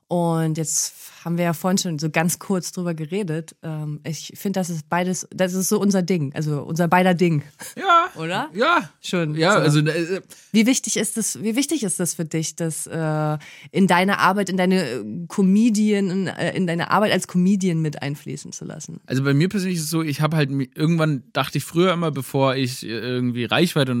Und jetzt haben wir ja vorhin schon so ganz kurz drüber geredet. Ähm, ich finde, das ist beides, das ist so unser Ding, also unser beider Ding. Ja. Oder? Ja. Schon. Ja, so. also äh, Wie wichtig ist das, wie wichtig ist das für dich, das äh, in deine Arbeit, in deine äh, Comedian, in, äh, in deine Arbeit als Comedian mit einfließen zu lassen? Also bei mir persönlich ist es so, ich habe halt irgendwann dachte ich früher immer, bevor ich äh, irgendwie Reichweite und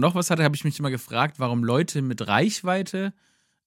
noch was hatte, habe ich mich immer gefragt, warum Leute mit Reichweite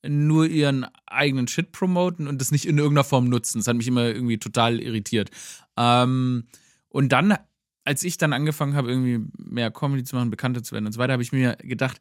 nur ihren eigenen Shit promoten und das nicht in irgendeiner Form nutzen. Das hat mich immer irgendwie total irritiert. Ähm, und dann, als ich dann angefangen habe, irgendwie mehr Comedy zu machen, bekannter zu werden und so weiter, habe ich mir gedacht,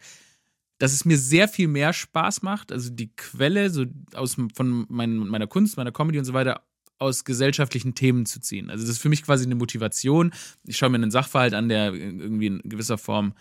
dass es mir sehr viel mehr Spaß macht, also die Quelle so aus von mein, meiner Kunst, meiner Comedy und so weiter aus gesellschaftlichen Themen zu ziehen. Also das ist für mich quasi eine Motivation. Ich schaue mir einen Sachverhalt an, der irgendwie in gewisser Form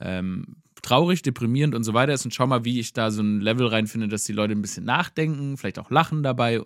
ähm, traurig, deprimierend und so weiter ist und schau mal, wie ich da so ein Level reinfinde, dass die Leute ein bisschen nachdenken, vielleicht auch lachen dabei.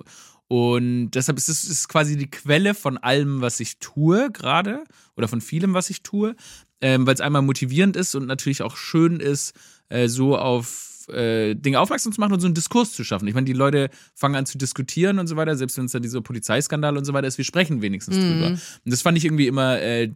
Und deshalb ist es ist quasi die Quelle von allem, was ich tue gerade oder von vielem, was ich tue, ähm, weil es einmal motivierend ist und natürlich auch schön ist, äh, so auf äh, Dinge aufmerksam zu machen und so einen Diskurs zu schaffen. Ich meine, die Leute fangen an zu diskutieren und so weiter, selbst wenn es dann dieser Polizeiskandal und so weiter ist, wir sprechen wenigstens drüber. Und das fand ich irgendwie immer äh,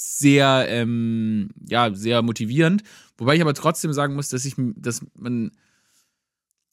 sehr, ähm, ja, sehr motivierend. Wobei ich aber trotzdem sagen muss, dass ich, dass man,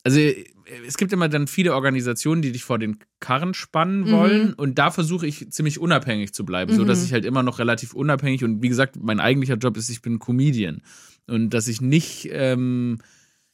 also äh, es gibt immer dann viele Organisationen, die dich vor den Karren spannen wollen. Und da versuche ich ziemlich unabhängig zu bleiben, so dass ich halt immer noch relativ unabhängig und wie gesagt, mein eigentlicher Job ist, ich bin Comedian. Und dass ich nicht, ähm,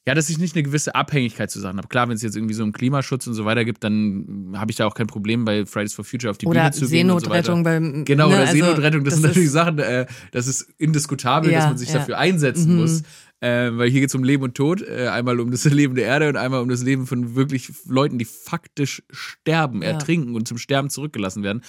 ja, dass ich nicht eine gewisse Abhängigkeit zu Sachen habe. Klar, wenn es jetzt irgendwie so um Klimaschutz und so weiter gibt, dann habe ich da auch kein Problem, bei Fridays for Future auf die Oder Bühne zu gehen und so weiter. Seenotrettung beim Genau, ne, oder also Seenotrettung, das, sind ist- natürlich Sachen, äh, das ist indiskutabel, Ja, dass man sich ja. dafür einsetzen Mhm. muss. Äh, weil hier geht es um Leben und Tod, äh, einmal um das Leben der Erde und einmal um das Leben von wirklich Leuten, die faktisch sterben, Ja. ertrinken und zum Sterben zurückgelassen werden.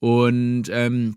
Und ähm,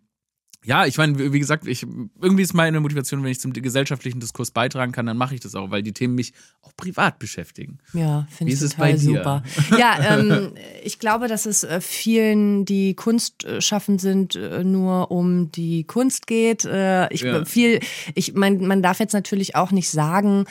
ja, ich meine, wie gesagt, ich, irgendwie ist meine Motivation, wenn ich zum gesellschaftlichen Diskurs beitragen kann, dann mache ich das auch, weil die Themen mich auch privat beschäftigen. Ja, finde ich es total dir? super. Ja, ähm, ich glaube, dass es äh, vielen, die Kunst schaffen sind, äh, nur um die Kunst geht. Äh, ich Ja. viel, ich mein, man darf jetzt natürlich auch nicht sagen,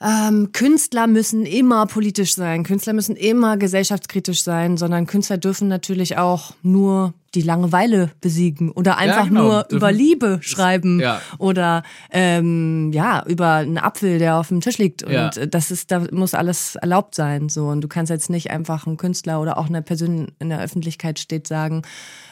ähm, Künstler müssen immer politisch sein, Künstler müssen immer gesellschaftskritisch sein, sondern Künstler dürfen natürlich auch nur die Langeweile besiegen oder einfach genau, nur dürfen- über Liebe schreiben ja. oder ähm, ja über einen Apfel, der auf dem Tisch liegt und Ja. äh, das ist, da muss alles erlaubt sein so und du kannst jetzt nicht einfach ein Künstler oder auch eine Person in der Öffentlichkeit steht sagen,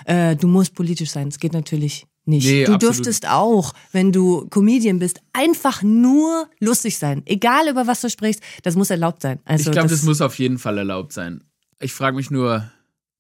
äh, du musst politisch sein. Das geht natürlich nicht. Nee, du absolut. dürftest auch, wenn du Comedian bist, einfach nur lustig sein, egal über was du sprichst. Das muss erlaubt sein. Also ich glaube, das, muss auf jeden Fall erlaubt sein. Ich frage mich nur,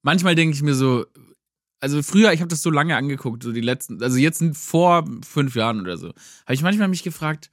manchmal denke ich mir so, also früher, ich habe das so lange angeguckt, so die letzten, also jetzt vor fünf Jahren oder so, habe ich manchmal mich gefragt,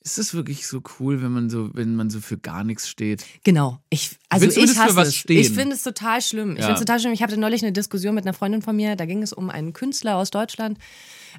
ist das wirklich so cool, wenn man so, wenn man so für gar nichts steht? Genau. Ich, also Willst ich hasse es. stehen? Ich finde es total schlimm. Ich Ja. finde es total schlimm. Ich hatte neulich eine Diskussion mit einer Freundin von mir. Da ging es um einen Künstler aus Deutschland.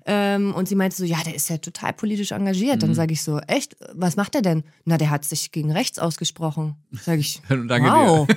Ähm, und sie meinte so, ja, der ist ja total politisch engagiert. Mhm. Dann sage ich so, echt? Was macht er denn? Na, der hat sich gegen rechts ausgesprochen. Sage ich, Danke wow.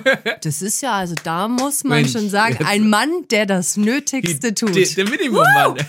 Das ist ja, also da muss man Mensch, schon sagen, ein Mann, der das Nötigste tut. Der, der Minimum-Mann.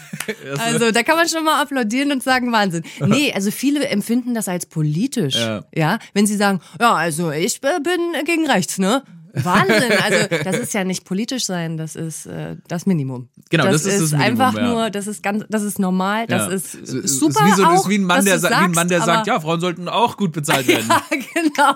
Also da kann man schon mal applaudieren und sagen Wahnsinn. Nee, also viele empfinden das als politisch. Ja. Ja, wenn sie sagen, ja, also ich äh, bin gegen rechts, ne? Wahnsinn. Also das ist ja nicht politisch sein, das ist äh, das Minimum. Genau, das ist das Minimum, einfach ja. nur, das ist ganz, das ist normal, das Ja. ist super Ist wie, so, auch, ist wie ein Mann, der, du sa- wie ein Mann, der sagst, sagt, ja, Frauen sollten auch gut bezahlt werden. Ja, genau.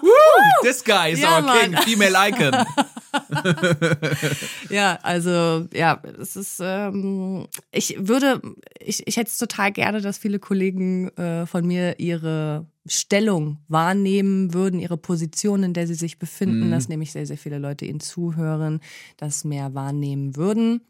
This guy is Ja, our king, Mann. female icon. Ja, also ja, es ist, ähm, ich würde, ich, ich hätte es total gerne, dass viele Kollegen äh, von mir ihre Stellung wahrnehmen würden, ihre Position, in der sie sich befinden, dass nämlich sehr, sehr viele Leute ihnen zuhören, das mehr wahrnehmen würden.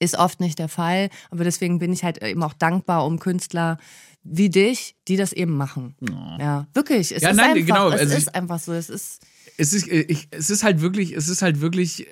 Ist oft nicht der Fall, aber deswegen bin ich halt eben auch dankbar um Künstler wie dich, die das eben machen. Ja, wirklich. Es Ja, ist nein, einfach, genau, es also ist einfach so. Es ist es ist, äh, ich, es ist halt wirklich, es ist halt wirklich,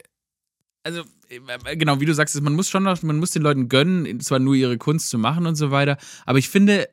also äh, genau, wie du sagst, man muss schon noch, man muss den Leuten gönnen, zwar nur ihre Kunst zu machen und so weiter, aber ich finde,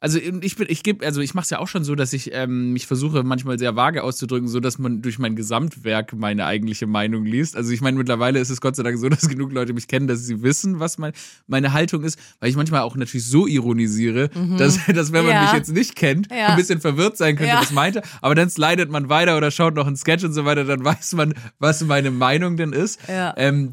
Also ich bin, ich gebe, also ich mache es ja auch schon so, dass ich ähm, mich versuche manchmal sehr vage auszudrücken, so dass man durch mein Gesamtwerk meine eigentliche Meinung liest. Also ich meine, mittlerweile ist es Gott sei Dank so, dass genug Leute mich kennen, dass sie wissen, was mein, meine Haltung ist, weil ich manchmal auch natürlich so ironisiere, dass, dass wenn man Ja. mich jetzt nicht kennt, Ja. ein bisschen verwirrt sein könnte, Ja. was meinte. Aber dann slidet man weiter oder schaut noch einen Sketch und so weiter, dann weiß man, was meine Meinung denn ist. Ja. Ähm,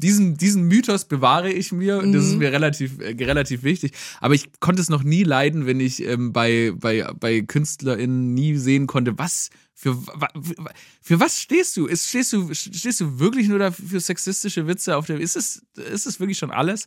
diesen, diesen Mythos bewahre ich mir und das ist mir relativ, äh, relativ wichtig. Aber ich konnte es noch nie leiden, wenn ich ähm, bei, bei, bei KünstlerInnen nie sehen konnte, was für, für was stehst du? Ist, stehst du? Stehst du wirklich nur dafür sexistische Witze auf der. Ist es, ist es wirklich schon alles?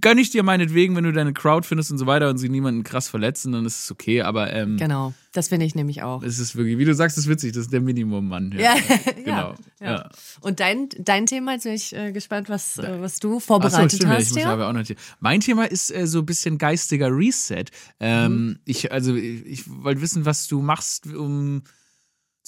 Gönn ich dir meinetwegen, wenn du deine Crowd findest und so weiter und sie niemanden krass verletzen, dann ist es okay, aber ähm, Genau, das finde ich nämlich auch. es ist wirklich, wie du sagst, es ist witzig, das ist der Minimum-Mann. Ja, genau. ja. Ja. Und dein, dein Thema, jetzt bin ich äh, gespannt, was, äh, was du Ach so, vorbereitet stimmt, ja, ich hast. muss Ja? auch noch mein Thema ist äh, so ein bisschen geistiger Reset. Ähm, Mhm. Ich, also, ich, ich wollte wissen, was du machst, um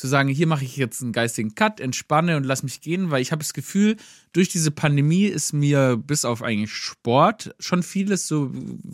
zu sagen, hier mache ich jetzt einen geistigen Cut, entspanne und lass mich gehen, weil ich habe das Gefühl, durch diese Pandemie ist mir bis auf eigentlich Sport schon vieles so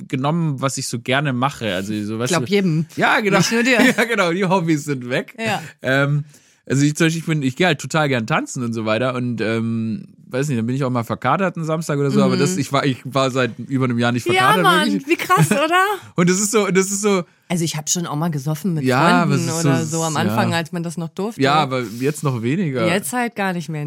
genommen, was ich so gerne mache. Also so, Ich glaube jedem. ja, genau. Nicht nur dir. Ja, genau, die Hobbys sind weg. Ja. Ähm, also ich zum Beispiel, ich, bin, ich gehe halt total gern tanzen und so weiter und ähm, weiß nicht, dann bin ich auch mal verkatert einen Samstag oder so, aber das, ich war, ich war seit über einem Jahr nicht Mhm. Ja, verkatert. Mann, wirklich. wie krass, oder? Und das ist so, das ist so, Also ich habe schon auch mal gesoffen mit Ja, Freunden oder so- so, am ja. Anfang, als man das noch durfte. ja, aber jetzt noch weniger. Jetzt halt gar nicht mehr,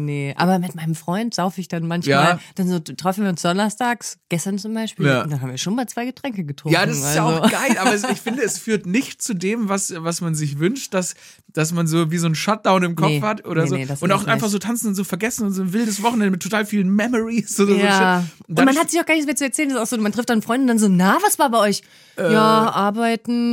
nee. Aber mit meinem Freund saufe ich dann manchmal, Ja. dann so treffen wir uns donnerstags, gestern zum Beispiel, Ja. und dann haben wir schon mal zwei Getränke getrunken. Ja, das ist ja also. auch geil, aber ich finde, es führt nicht zu dem, was, was man sich wünscht, dass, dass man so wie so ein Shutdown im Kopf Nee, hat oder nee, so. nee, das und auch einfach nicht. so tanzen und so vergessen und so ein wildes Wochenende mit total vielen Memories oder so. Ja. Shit. Und dann- man hat sich auch gar nichts mehr zu erzählen. Das ist auch so, man trifft dann Freunde und dann so, na, was war bei euch? ja, arbeiten.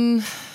Um.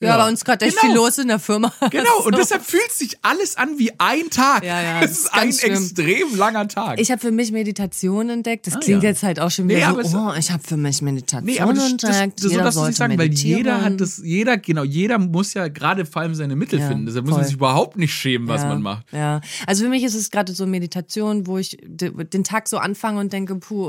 Ja, Ja. bei uns gerade echt Genau. viel los in der Firma. Genau, und So. deshalb fühlt sich alles an wie ein Tag. Ja, ja, Es das ist ein schlimm. extrem langer Tag. Ich habe für mich Meditation entdeckt. Das Ah, klingt ja. jetzt halt auch schon Nee, wieder es- so, oh, ich habe für mich Meditation nee, aber das, das, entdeckt. das, so jeder darfst du sagen, weil jeder hat das, jeder, genau, jeder muss ja gerade vor allem seine Mittel Ja, finden. Deshalb muss man voll. sich überhaupt nicht schämen, was ja, man macht. Ja, also für mich ist es gerade so Meditation, wo ich de- den Tag so anfange und denke, puh,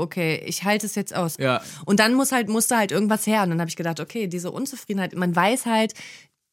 okay, ich halte es jetzt aus. Ja. Und dann muss halt musste halt irgendwas her und dann habe ich gedacht, okay, diese Unzufriedenheit, man weiß halt,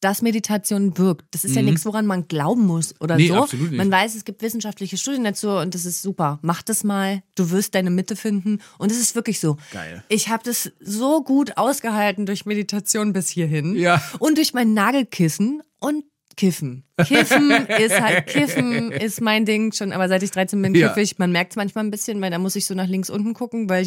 dass Meditation wirkt. Das ist ja nichts, woran man glauben muss oder Mhm. Nee, so. absolut nicht. Man weiß, es gibt wissenschaftliche Studien dazu und das ist super. Mach das mal, du wirst deine Mitte finden und es ist wirklich so. Geil. Ich habe das so gut ausgehalten durch Meditation bis hierhin Ja. und durch mein Nagelkissen und Kiffen. Kiffen ist halt, Kiffen ist mein Ding schon, aber seit ich 13 bin, Ja. kiffe ich. Man merkt es manchmal ein bisschen, weil da muss ich so nach links unten gucken, weil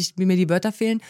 ich, mir die Wörter fehlen.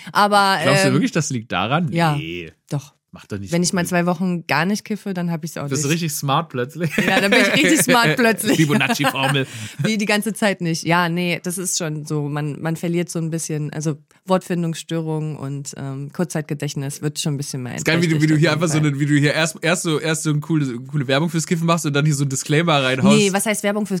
Aber Glaubst du ähm, wirklich, das liegt daran? ja. Nee, doch. Macht doch nicht. Wenn ich mal zwei Wochen gar nicht kiffe, dann habe ich es auch das ist nicht. richtig smart plötzlich. Ja, dann bin ich richtig smart plötzlich. Fibonacci-Formel. Wie die ganze Zeit nicht. Ja, nee, das ist schon so. Man, man verliert so ein bisschen, also Wortfindungsstörungen und ähm, Kurzzeitgedächtnis wird schon ein bisschen mehr ist geil, wie du, wie du hier einfach so eine, wie du hier erst, erst so, erst so eine coole, coole Werbung fürs Kiffen machst und dann hier so ein Disclaimer reinhaust. Nee, was heißt Werbung fürs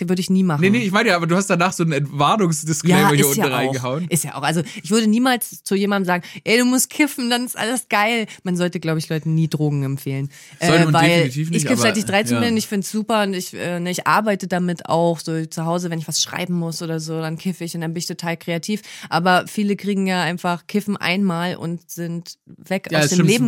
würde ich nie machen. Nee, nee, ich meine ja, aber du hast danach so einen Entwarnungsdisclaimer hier unten ja reingehauen. Auch. Ist ja auch. Also ich würde niemals zu jemandem sagen, ey, du musst kiffen, dann ist alles geil. Man sollte, glaube ich, Leuten nie Drogen empfehlen. Äh, Sollte weil definitiv nicht, ich kiff aber, seit ich 13 ja. bin, ich finde es super und ich, äh, ne, ich arbeite damit auch. So zu Hause, wenn ich was schreiben muss oder so, dann kiffe ich und dann bin ich total kreativ. Aber viele kriegen ja einfach Kiffen einmal und sind weg Ja, aus dem stimmt, Leben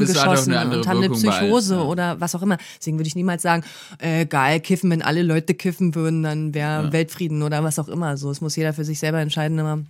geschossen und haben eine Psychose ja. oder was auch immer. Deswegen würde ich niemals sagen, äh, geil, kiffen, wenn alle Leute kiffen würden, dann wäre Weltfrieden oder was auch immer. So, es muss jeder für sich selber entscheiden, aber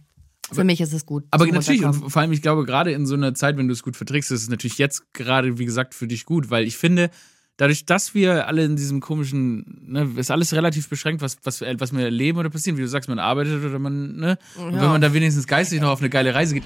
für mich ist es gut. Aber natürlich, und vor allem, ich glaube, gerade in so einer Zeit, wenn du es gut verträgst, ist es natürlich jetzt gerade, wie gesagt, für dich gut, weil ich finde, dadurch, dass wir alle in diesem komischen, ne, ist alles relativ beschränkt, was, was, was wir erleben oder passieren. Wie du sagst, man arbeitet oder man, ne? Und wenn man da wenigstens geistig noch auf eine geile Reise geht.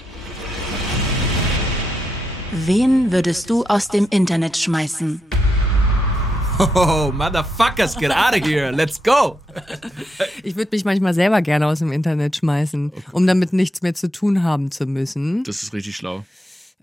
Wen würdest du aus dem Internet schmeißen? Oh, motherfuckers, get out of here, let's go! Ich würde mich manchmal selber gerne aus dem Internet schmeißen, um damit nichts mehr zu tun haben zu müssen. Das ist richtig schlau.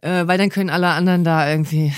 Äh, weil dann können alle anderen da irgendwie,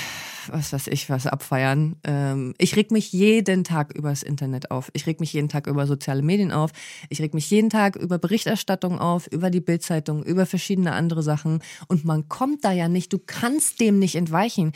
was weiß ich, was abfeiern. Ähm, ich reg mich jeden Tag übers Internet auf. Ich reg mich jeden Tag über soziale Medien auf. Ich reg mich jeden Tag über Berichterstattung auf, über die Bildzeitung, über verschiedene andere Sachen. Und man kommt da ja nicht, du kannst dem nicht entweichen.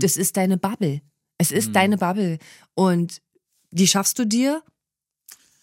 Das ist deine Bubble. Es ist deine Bubble. Und die schaffst du dir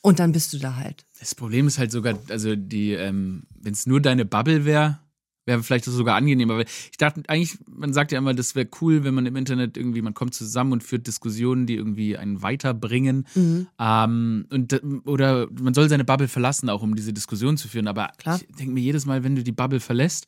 und dann bist du da halt. Das Problem ist halt sogar, also die, ähm, wenn es nur deine Bubble wäre, Wäre vielleicht sogar angenehmer. Weil ich dachte eigentlich, man sagt ja immer, das wäre cool, wenn man im Internet irgendwie, man kommt zusammen und führt Diskussionen, die irgendwie einen weiterbringen. Mhm. Ähm, und, oder man soll seine Bubble verlassen, auch um diese Diskussion zu führen. Aber Klar. ich denke mir jedes Mal, wenn du die Bubble verlässt,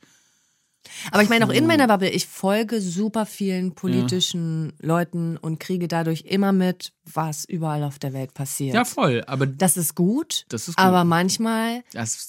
Aber ich meine auch in meiner Bubble, ich folge super vielen politischen Leuten und kriege dadurch immer mit, was überall auf der Welt passiert. ja voll. Aber Das ist gut, Das ist gut. aber manchmal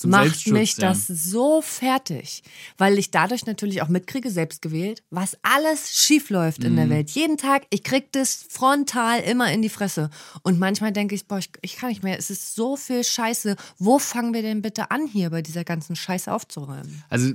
macht mich ja. das so fertig, weil ich dadurch natürlich auch mitkriege, selbst gewählt, was alles schief läuft in Mhm. der Welt. Jeden Tag, ich krieg das frontal immer in die Fresse. Und manchmal denke ich, boah, ich, ich kann nicht mehr, es ist so viel Scheiße. Wo fangen wir denn bitte an, hier bei dieser ganzen Scheiße aufzuräumen? Also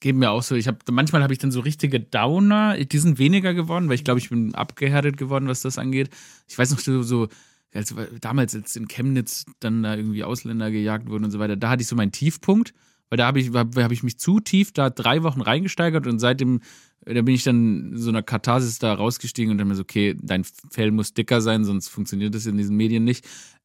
geben mir auch so, ich habe manchmal habe ich dann so richtige Downer, die sind weniger geworden, weil ich glaube, ich bin abgehärtet geworden, was das angeht. Ich weiß noch so, so als, damals, als in Chemnitz dann da irgendwie Ausländer gejagt wurden und so weiter, da hatte ich so meinen Tiefpunkt, weil da habe ich, hab, hab ich mich zu tief da drei Wochen reingesteigert und seitdem, da bin ich dann so einer Katharsis da rausgestiegen und dann mir so, okay, dein Fell muss dicker sein, sonst funktioniert das in diesen Medien nicht.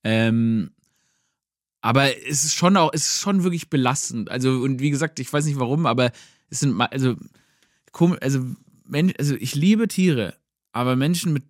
Ähm, aber es ist schon auch, es ist schon wirklich belastend. Also, und wie gesagt, ich weiß nicht warum, aber es sind, ma- also, komisch, also, Men also ich liebe Tiere, aber Menschen mit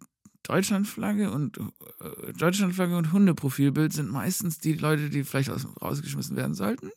Deutschlandflagge und äh, Deutschlandflagge und Hundeprofilbild sind meistens die Leute, die vielleicht aus, rausgeschmissen werden sollten.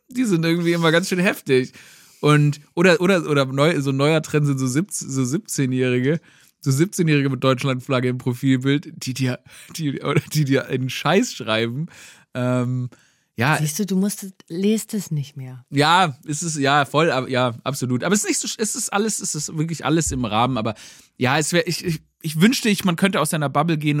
Die sind irgendwie immer ganz schön heftig. Und, oder, oder, oder neu, so ein neuer Trend sind so, 17, so 17-Jährige, so 17-Jährige mit Deutschlandflagge im Profilbild, die dir, die, oder die dir einen Scheiß schreiben. Ähm, ja, Siehst du, du musst, lest es nicht mehr. ja, es ist ja voll, aber ja, absolut. Aber es ist nicht so, es ist alles, es ist wirklich alles im Rahmen. Aber ja, es wäre, ich, ich, ich wünschte, ich, man könnte aus seiner Bubble gehen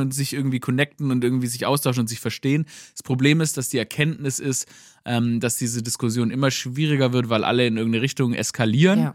und sich irgendwie connecten und irgendwie sich austauschen und sich verstehen. Das Problem ist, dass die Erkenntnis ist, ähm, dass diese Diskussion immer schwieriger wird, weil alle in irgendeine Richtung eskalieren. Ja.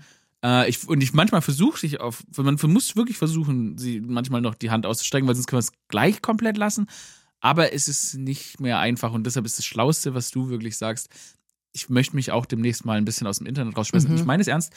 Äh, ich, und ich manchmal versuche ich auf, man muss wirklich versuchen, sie manchmal noch die Hand auszustrecken, weil sonst kann man es gleich komplett lassen. Aber es ist nicht mehr einfach und deshalb ist das Schlauste, was du wirklich sagst. Ich möchte mich auch demnächst mal ein bisschen aus dem Internet rausschmeißen. Ich meine es ernst.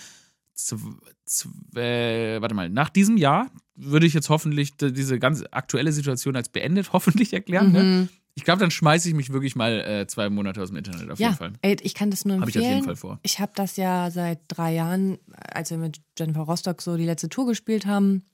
Zu, zu, äh, warte mal, nach diesem Jahr würde ich jetzt hoffentlich diese ganz aktuelle Situation als beendet hoffentlich erklären. Ne? Ich glaube, dann schmeiße ich mich wirklich mal äh, zwei Monate aus dem Internet auf jeden Ja, Fall. ey, ich kann das nur Hab ich empfehlen. auf jeden Fall vor. Ich habe das ja seit drei Jahren, als wir mit Jennifer Rostock so die letzte Tour gespielt haben,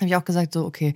habe ich auch gesagt, so, okay,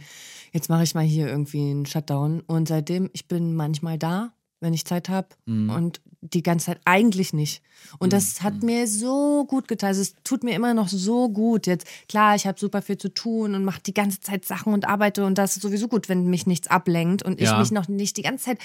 jetzt mache ich mal hier irgendwie einen Shutdown. Und seitdem, ich bin manchmal da, wenn ich Zeit habe Mhm. und die ganze Zeit eigentlich nicht. Und das hat mir so gut getan. Also es tut mir immer noch so gut. Jetzt, klar, ich habe super viel zu tun und mache die ganze Zeit Sachen und arbeite und das ist sowieso gut, wenn mich nichts ablenkt und ich Ja. mich noch nicht die ganze Zeit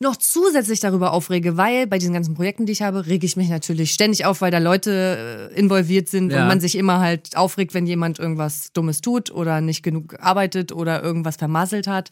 noch zusätzlich darüber aufrege, weil bei diesen ganzen Projekten, die ich habe, rege ich mich natürlich ständig auf, weil da Leute äh, involviert sind Ja. und man sich immer halt aufregt, wenn jemand irgendwas Dummes tut oder nicht genug arbeitet oder irgendwas vermasselt hat.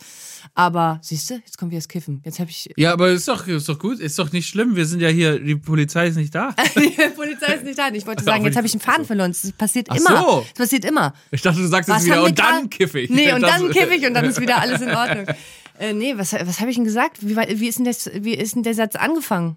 Aber siehst du, jetzt kommt wieder das Kiffen. Jetzt habe ich. Ja, aber ist doch, ist doch gut, ist doch nicht schlimm. Wir sind ja hier, die Polizei ist nicht da. Die Polizei ist nicht da. Ich wollte sagen, jetzt habe ich einen Faden verloren. Das passiert Ach immer. so. Das passiert immer. Ich dachte, du sagst Was wieder und dann grad- kiffe ich. Nee, und dann kiffe ich und dann ist wieder alles in Ordnung. Äh, nee, was, was habe ich denn gesagt? Wie, wie, ist denn das, wie ist denn der Satz angefangen?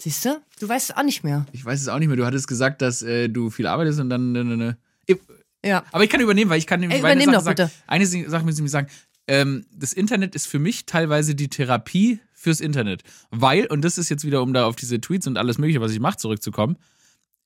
Siehst du? Du weißt es auch nicht mehr. Ich weiß es auch nicht mehr. Du hattest gesagt, dass äh, du viel arbeitest und dann. Ne, ne, ne. Ich- Ja. Aber ich kann übernehmen, weil ich kann nämlich eine Sache doch sagen. bitte. Eine Sache müssen Sie mir sagen. Ähm, das Internet ist für mich teilweise die Therapie fürs Internet. Weil, und das ist jetzt wieder, um da auf diese Tweets und alles Mögliche, was ich mache, zurückzukommen,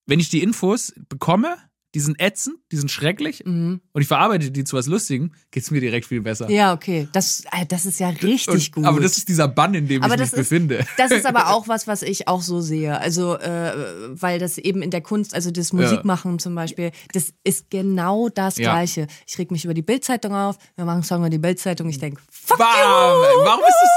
wenn ich die Infos bekomme, die sind ätzend, die sind schrecklich und ich verarbeite die zu was Lustigem, geht's mir direkt viel besser. Mhm. Ja, okay. Das, äh, das ist ja richtig und, gut. Aber das ist dieser Bann, in dem Aber ich mich ist, befinde. das ist aber auch was, was ich auch so sehe. Also, äh, weil das eben in der Kunst, also das Musikmachen zum Beispiel, das ist genau das Ja. Gleiche. Ich reg mich über die Bildzeitung auf, wir machen einen Song über die Bildzeitung, ich denke, fuck Bam! you! Warum ist das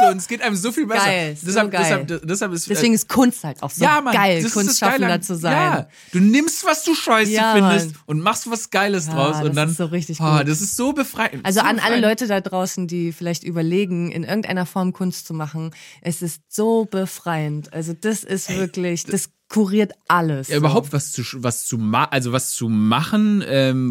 so? Und es geht einem so viel besser. Geil, so deshalb, geil. Deshalb, deshalb ist, Deswegen ist Kunst halt auch so ja, Mann, geil, Kunstschaffender zu sein. Ja, du nimmst, was du scheiße Ja, findest Mann. und machst was Geiles Ja, draus. das Und dann, ist so richtig Ah, gut. das ist so befreiend. Also so an alle. Leute da draußen, die vielleicht überlegen, in irgendeiner Form Kunst zu machen, es ist so befreiend. Also das ist wirklich, das kuriert alles. Ja, überhaupt was zu, was zu also was zu machen, ähm,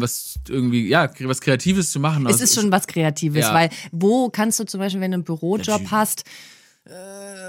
was irgendwie, ja, was Kreatives zu machen. Es aus- ist schon was Kreatives, Ja. weil wo kannst du zum Beispiel, wenn du einen Bürojob Natürlich. hast,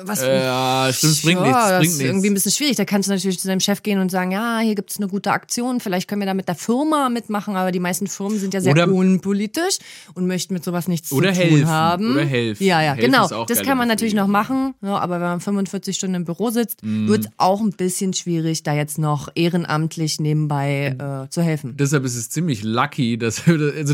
was Äh, ja, stimmt, es bringt ja, nichts, es das bringt ist irgendwie ein bisschen schwierig. Da kannst du natürlich zu deinem Chef gehen und sagen, ja, hier gibt's eine gute Aktion, vielleicht können wir da mit der Firma mitmachen, aber die meisten Firmen sind ja sehr Oder- unpolitisch und möchten mit sowas nichts zu helfen, tun haben. oder helfen. Ja, ja, Helfen genau. Das kann man natürlich noch machen, ja, aber wenn man 45 Stunden im Büro sitzt, Mhm. wird's auch ein bisschen schwierig, da jetzt noch ehrenamtlich nebenbei äh, zu helfen. Deshalb ist es ziemlich lucky, dass also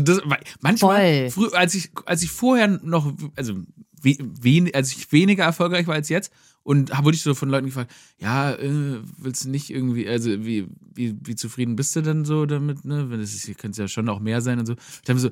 das, manchmal, früh, als ich als ich vorher noch also wen, als ich weniger erfolgreich war als jetzt und wurde ich so von Leuten gefragt, ja, äh, willst du nicht irgendwie, also wie, wie, wie zufrieden bist du denn so damit, ne? Wenn es ist, hier könnte es ja schon auch mehr sein und so. Ich habe so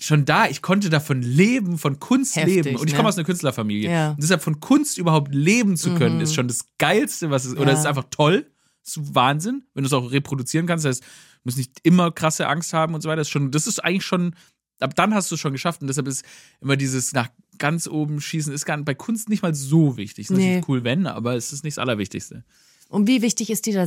schon da, ich konnte davon leben, von Kunst Heftig, leben. Und ich ne? komme aus einer Künstlerfamilie. Ja. Und deshalb von Kunst überhaupt leben zu können, ist schon das Geilste, was es, oder Ja. es ist einfach toll. Das ist Wahnsinn, wenn du es auch reproduzieren kannst. Das heißt, du musst nicht immer krasse Angst haben und so weiter. Das ist, schon, das ist eigentlich schon, ab dann hast du es schon geschafft. Und deshalb ist immer dieses nach ganz oben schießen, ist gar bei Kunst nicht mal so wichtig. Ist natürlich Nee. cool, wenn, aber es ist nicht das Allerwichtigste. Und wie wichtig ist dir da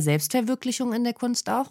Selbstverwirklichung in der Kunst auch?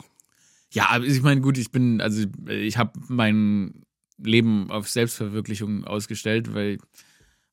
Ja, ich meine, gut, ich bin, also ich habe mein Leben auf Selbstverwirklichung ausgestellt, weil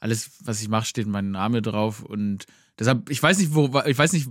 alles, was ich mache, steht mein Name drauf und deshalb, ich weiß nicht, wo, ich weiß nicht,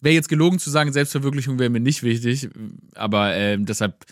wäre jetzt gelogen zu sagen, Selbstverwirklichung wäre mir nicht wichtig, aber ähm, deshalb,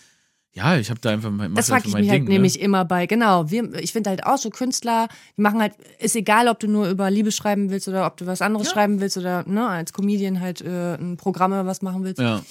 ja, ich habe da einfach mein, Das frage ich mich Ding, halt ne? nämlich immer bei, genau, wir, ich finde halt auch so Künstler, die machen halt, ist egal, ob du nur über Liebe schreiben willst oder ob du was anderes schreiben willst oder ne, als Comedian halt äh, ein Programm oder was machen willst. Ja.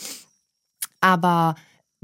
Aber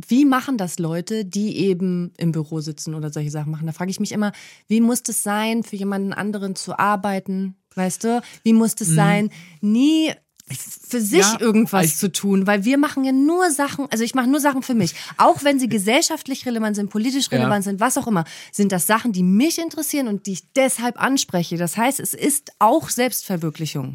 wie machen das Leute, die eben im Büro sitzen oder solche Sachen machen? Da frage ich mich immer, wie muss es sein, für jemanden anderen zu arbeiten? Weißt du? Wie muss es sein, nie für sich Ja, irgendwas ich- zu tun, weil wir machen ja nur Sachen, also ich mache nur Sachen für mich. Auch wenn sie gesellschaftlich relevant sind, politisch relevant sind, was auch immer, sind das Sachen, die mich interessieren und die ich deshalb anspreche. Das heißt, es ist auch Selbstverwirklichung.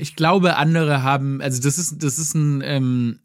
Ich glaube, andere haben, also das ist, das ist ein, ähm,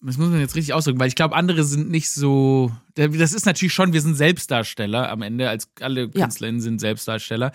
das muss man jetzt richtig ausdrücken, weil ich glaube, andere sind nicht so. Das ist natürlich schon, wir sind Selbstdarsteller am Ende, als alle Ja. KünstlerInnen sind Selbstdarsteller.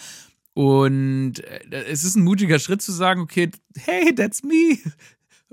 Und äh, es ist ein mutiger Schritt zu sagen, okay, hey, that's me.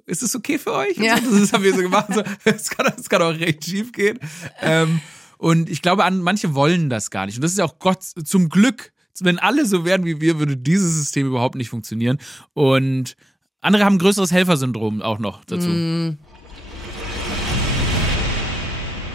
Ist es okay für euch? Ja. So, das haben wir so gemacht. So, es, kann, kann auch recht schief gehen. Ähm, und ich glaube, an, manche wollen das gar nicht. Und das ist auch Gott zum Glück. Wenn alle so wären wie wir, würde dieses System überhaupt nicht funktionieren. Und andere haben ein größeres Helfersyndrom auch noch dazu.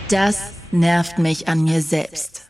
Das nervt mich an mir selbst.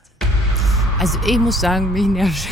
Also ich muss sagen, mich nervt.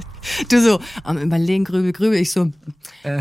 Du so, am Überlegen, grübel, grübel. Ich so,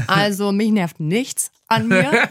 also mich nervt nichts an mir.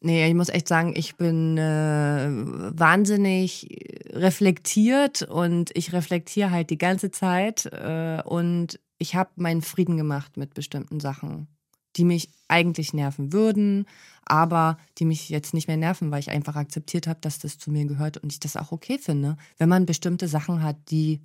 Nee, ich muss echt sagen, ich bin äh, wahnsinnig reflektiert und ich reflektiere halt die ganze Zeit äh, und ich habe meinen Frieden gemacht mit bestimmten Sachen, die mich eigentlich nerven würden, aber die mich jetzt nicht mehr nerven, weil ich einfach akzeptiert habe, dass das zu mir gehört und ich das auch okay finde, wenn man bestimmte Sachen hat, die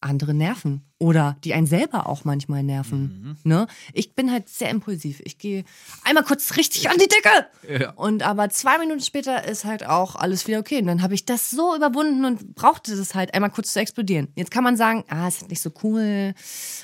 andere nerven oder die einen selber auch manchmal nerven. Ne? Ich bin halt sehr impulsiv. Ich gehe einmal kurz richtig an die Decke Ja. und aber zwei Minuten später ist halt auch alles wieder okay. Und dann habe ich das so überwunden und brauchte das halt einmal kurz zu explodieren. Jetzt kann man sagen, ah, ist nicht so cool.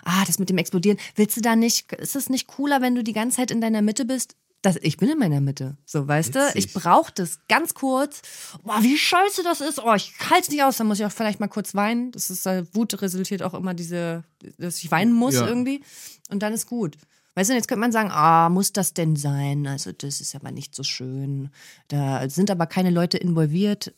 Ah, das mit dem Explodieren. Willst du da nicht, ist es nicht cooler, wenn du die ganze Zeit in deiner Mitte bist? Das, ich bin in meiner Mitte. So, weißt du? Ich brauche das ganz kurz. Boah, wie scheiße das ist. Oh, ich halte es nicht aus. Dann muss ich auch vielleicht mal kurz weinen. Das ist, äh, Wut resultiert auch immer diese, dass ich weinen muss Ja. irgendwie. Und dann ist gut. Weißt du, jetzt könnte man sagen, ah, muss das denn sein? Also, das ist aber nicht so schön. Da sind aber keine Leute involviert,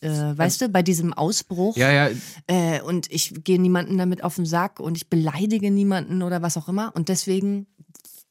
äh, weißt du, bei diesem Ausbruch. Ja, ja, Äh, und ich gehe niemanden damit auf den Sack und ich beleidige niemanden oder was auch immer. Und deswegen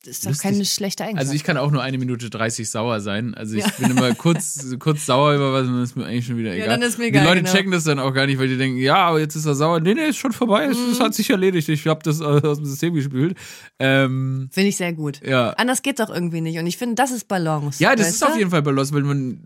ist das Lustig. keine schlechte Eigenschaft. Also ich kann auch nur eine Minute 30 sauer sein. Also ich bin immer kurz, kurz sauer über was und dann ist mir eigentlich schon wieder egal. dann ist mir Die egal, Leute genau. checken das dann auch gar nicht, weil die denken, ja, aber jetzt ist er sauer. Nee, nee, ist schon vorbei. Mhm. hat sich erledigt. Ich habe das aus dem System gespült. Ähm, Finde ich sehr gut. Ja. Anders geht's auch irgendwie nicht. Und ich finde, das ist Balance. ja, das ist auf jeden Fall Balance, weil man,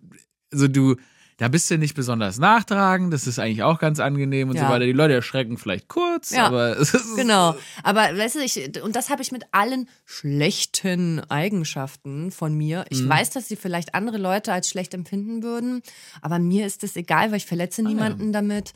also du, da bist du nicht besonders nachtragend. Das ist eigentlich auch ganz angenehm und Ja. so weiter. Die Leute erschrecken vielleicht kurz, Ja. aber es ist, Genau. Aber weißt du, ich, und das habe ich mit allen schlechten Eigenschaften von mir. Mhm. Ich weiß, dass sie vielleicht andere Leute als schlecht empfinden würden, aber mir ist das egal, weil ich verletze Ah, niemanden damit.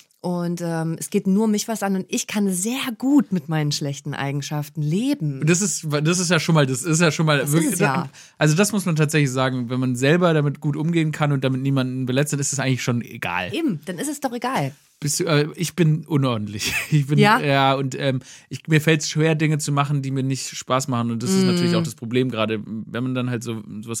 Und ähm, es geht nur mich was an und ich kann sehr gut mit meinen schlechten Eigenschaften leben. Das ist, das ist ja schon mal, das ist ja schon mal Das wirklich. ja. Also das muss man tatsächlich sagen, wenn man selber damit gut umgehen kann und damit niemanden beletzt, dann ist es eigentlich schon egal. Eben, dann ist es doch egal. Bist du, äh, ich bin unordentlich. Ich bin Ja? ja und ähm, ich, mir fällt es schwer, Dinge zu machen, die mir nicht Spaß machen. Und das ist natürlich Mm. auch das Problem, gerade wenn man dann halt so sowas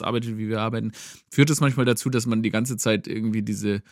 arbeitet, wie wir arbeiten, führt es manchmal dazu, dass man die ganze Zeit irgendwie diese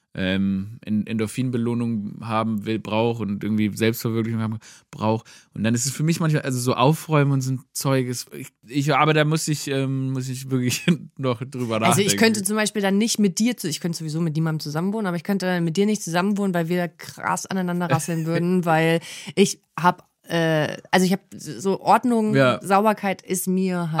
ähm, En- Endorphinbelohnung haben will, braucht und irgendwie Selbstverwirklichung haben braucht. Und dann ist es für mich manchmal, also so Aufräumen und so ein Zeug ist, ich, ich aber da muss ich, ähm, muss ich wirklich noch drüber nachdenken. Also ich könnte zum Beispiel dann nicht mit dir, zu, ich könnte sowieso mit niemandem zusammenwohnen, aber ich könnte dann mit dir nicht zusammenwohnen, weil wir krass aneinander rasseln würden, weil ich habe äh, also ich habe so Ordnung, Ja. Sauberkeit ist mir halt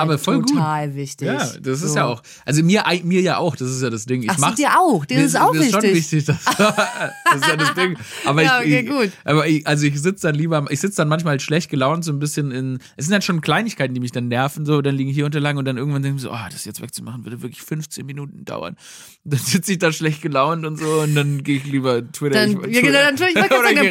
Aber voll gut. total wichtig. Ja, das ist So. ja auch. Also mir, mir ja auch, das ist ja das Ding. Ich Ach dir auch, dir ist auch mir ist schon wichtig. wichtig. Das, das ist ja das Ding. Aber Ja, ich, okay, ich, gut. Aber ich, also ich sitze dann lieber, ich sitze dann manchmal halt schlecht gelaunt so ein bisschen in. Es sind halt schon Kleinigkeiten, die mich dann nerven. So, dann liegen hier unterlang und dann irgendwann denke ich so, oh, das jetzt wegzumachen würde wirklich 15 Minuten dauern. Dann sitze ich da schlecht gelaunt und so und dann gehe ich lieber Twitter. Dann, ich, ja, genau, dann, ich sagen, dann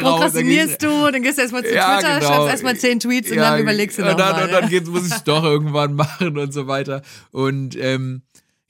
prokrastinierst du, dann gehst du erstmal zu Ja, Twitter, genau. Schreibst erstmal zehn Tweets und Ja, dann überlegst du und nochmal. dann, und dann geht's, muss ich es doch irgendwann machen und so weiter. Und ähm,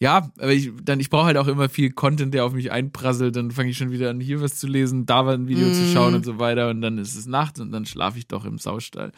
ja, aber ich, dann, ich brauche halt auch immer viel Content, der auf mich einprasselt. Dann fange ich schon wieder an, hier was zu lesen, da ein Video Mhm. zu schauen und so weiter. Und dann ist es Nacht und dann schlafe ich doch im Saustall.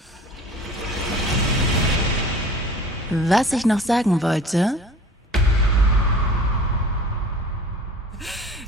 Was ich noch sagen wollte,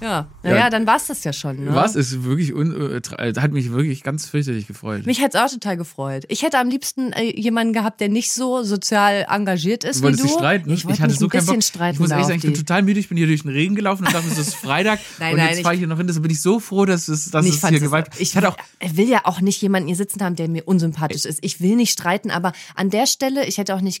Ja, naja, Ja. dann war's das ja schon. Ne? Was ist wirklich, un, äh, hat mich wirklich ganz fürchterlich gefreut. Mich hat's auch total gefreut. Ich hätte am liebsten äh, jemanden gehabt, der nicht so sozial engagiert ist Du wolltest wie dich du. streiten? Ich wollte hatte so ein keinen bisschen Bock. streiten. Ich muss ehrlich sagen, ich bin total müde. Ich bin hier durch den Regen gelaufen und dachte, es ist Freitag. Nein, und nein, jetzt ich- fahre ich hier noch hin. Deshalb bin ich so froh, dass es, dass ich es hier es- Gewalt. ich hatte auch ich will ja auch nicht jemanden hier sitzen haben, der mir unsympathisch ist. Ich will nicht streiten, aber an der Stelle, ich hätte auch nicht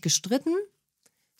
gestritten,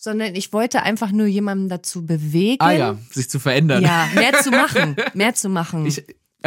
sondern ich wollte einfach nur jemanden dazu bewegen, Ah ja, sich zu verändern. ja, mehr zu machen, mehr zu machen. Ich-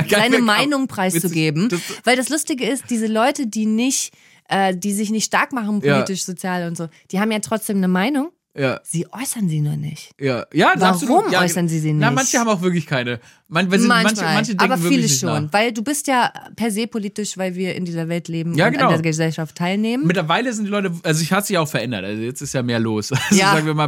seine Meinung preiszugeben. Das- Weil das Lustige ist, diese Leute, die nicht, äh, die sich nicht stark machen, Ja. politisch, sozial und so, die haben ja trotzdem eine Meinung. Ja, Sie äußern sie nur nicht. ja, ja. Warum absolut. ja, äußern sie sie Na, nicht? manche haben auch wirklich keine. Man, sie, Manchmal, manche, manche aber viele schon, Nach. weil du bist ja per se politisch, weil wir in dieser Welt leben Ja, und genau. an der Gesellschaft teilnehmen. Mittlerweile sind die Leute, also ich hat sich auch verändert. Also jetzt ist ja mehr los. Also Ja. sagen wir mal,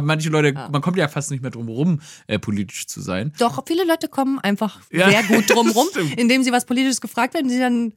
manche Leute, man kommt ja fast nicht mehr drum rum, äh, politisch zu sein. Doch, viele Leute kommen einfach Ja. sehr gut drum rum, indem sie was Politisches gefragt werden, die dann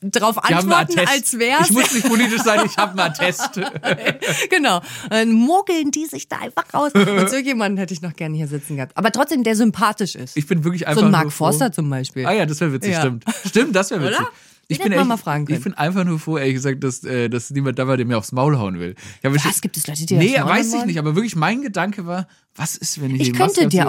darauf antworten, als wär's. Ich muss nicht politisch sein, ich habe einen Attest. genau. Dann mogeln die sich da einfach raus. Und so jemanden hätte ich noch gerne hier sitzen gehabt. Aber trotzdem, der sympathisch ist. Ich bin wirklich einfach so ein Mark. Forster zum Beispiel. Ah ja, das wäre witzig, Ja. stimmt. Stimmt, das wäre witzig. Oder? Ich bin, echt, ich bin einfach nur froh, ehrlich gesagt, dass, äh, dass niemand da war, der mir aufs Maul hauen will. Ich habe schon- Was? Gibt es Leute, die Nee, aufs Maul weiß hauen ich wollen? nicht, aber wirklich mein Gedanke war, was ist, wenn ich Ich könnte Maske dir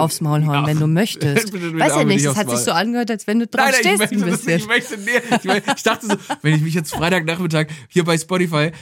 aufs Maul hauen, wenn du möchtest. Weiß ja nicht, es hat sich so angehört, als wenn du drauf Nein, nein, ich stehst möchte das nicht. Ich möchte, nee, ich, mein, ich dachte so, wenn ich mich jetzt Freitagnachmittag hier bei Spotify, äh,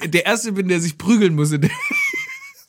der, der Erste bin, der sich prügeln muss, in der,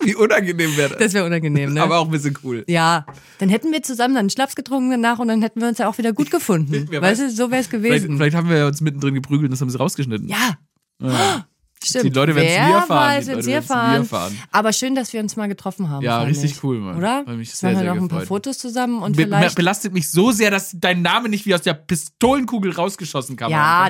wie unangenehm wäre das. Das wäre unangenehm, ne? Aber auch ein bisschen cool. ja, dann hätten wir zusammen dann einen Schnaps getrunken danach und dann hätten wir uns ja auch wieder gut gefunden. Wer weißt weiß. du, so wäre es Vielleicht, gewesen. vielleicht haben wir uns mittendrin geprügelt und das haben sie rausgeschnitten. Ja. Ja. Stimmt. Die Leute werden's Wer nie erfahren, Weiß, nie erfahren. Aber schön, dass wir uns mal getroffen haben. Ja, richtig ich. cool, Mann. Oder? Hat mich sehr, machen wir noch ein paar. Fotos zusammen und Be vielleicht. belastet mich so sehr, dass dein Name nicht wie aus der Pistolenkugel rausgeschossen kam. Ja,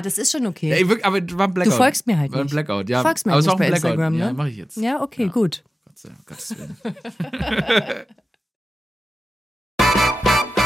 das ist schon okay. Wirklich, aber war ein Blackout. Du folgst mir halt War ein nicht. Blackout, ja. Du folgst mir aber halt es nicht bei Blackout. Instagram, ne? Ja, mach ich jetzt. Ja, okay, gut. Gott sei Gottes Willen.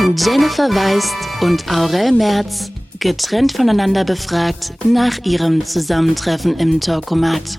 Jennifer Weist und Aurel Merz getrennt voneinander befragt nach ihrem Zusammentreffen im Talkomat.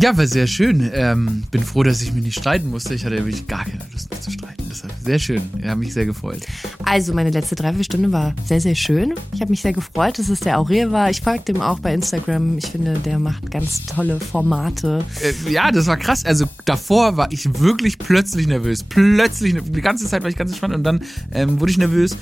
Ja, war sehr schön. Ähm, bin froh, dass ich mich nicht streiten musste. Ich hatte wirklich gar keine Lust mehr zu streiten. Deshalb sehr schön. Ja, mich sehr gefreut. Also, meine letzte Dreiviertelstunde war sehr, sehr schön. Ich habe mich sehr gefreut, dass es der Aurel war. Ich folge dem auch bei Instagram. Ich finde, der macht ganz tolle Formate. Äh, ja, das war krass. Also davor war ich wirklich plötzlich nervös. Plötzlich, die ganze Zeit war ich ganz entspannt und dann ähm, wurde ich nervös.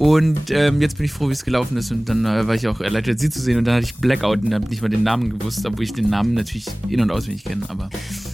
Und ähm, jetzt bin ich froh, wie es gelaufen ist. Und dann äh, war ich auch erleichtert, sie zu sehen. Und dann hatte ich Blackout und habe nicht mal den Namen gewusst, obwohl ich den Namen natürlich in- und auswendig kenne. Aber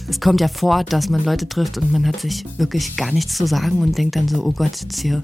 Es kommt ja vor, dass man Leute trifft und man hat sich wirklich gar nichts zu sagen und denkt dann so, oh Gott, jetzt hier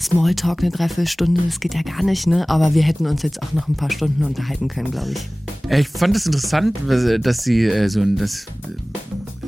Smalltalk eine Dreiviertelstunde, das geht ja gar nicht, ne? Aber wir hätten uns jetzt auch noch ein paar Stunden unterhalten können, glaube ich. Äh, Ich fand es interessant, äh, dass sie äh, so ein, das,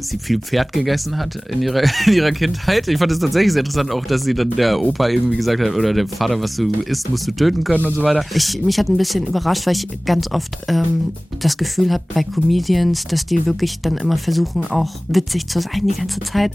sie viel Pferd gegessen hat in ihrer, in ihrer Kindheit. Ich fand es tatsächlich sehr interessant, auch dass sie dann der Opa irgendwie gesagt hat, oder der Vater, was du isst, musst du töten können und so weiter. Ich, mich hat ein bisschen überrascht, weil ich ganz oft ähm, das Gefühl habe bei Comedians, dass die wirklich dann immer versuchen, auch witzig zu sein die ganze Zeit.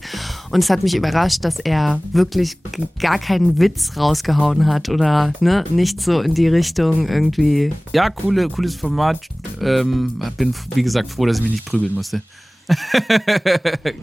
Und es hat mich überrascht, dass er wirklich gar keinen Witz rausgehauen hat oder ne, nicht so in die Richtung irgendwie. Ja, coole, cooles Format. Ähm, bin, wie gesagt, froh, dass ich mich nicht prügeln musste.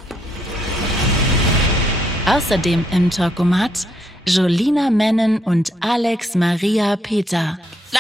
Außerdem im Talkomat Jolina Mennen und Alex Maria Peter.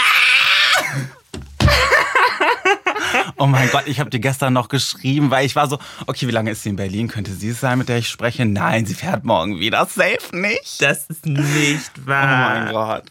Oh mein Gott, ich habe dir gestern noch geschrieben, weil ich war so, okay, wie lange ist sie in Berlin? Könnte sie es sein, mit der ich spreche? Nein, sie fährt morgen wieder. Safe nicht. Das ist nicht Oh wahr. mein Gott.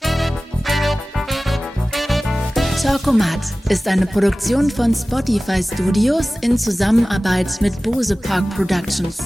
Talkomat ist eine Produktion von Spotify Studios in Zusammenarbeit mit Bose Park Productions.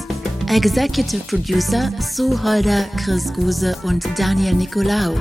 Executive Producer Sue Holder, Chris Guse und Daniel Nicolaou.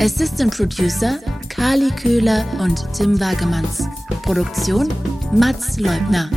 Assistant Producer Kali Köhler und Tim Wagemanns. Produktion Mats Leubner.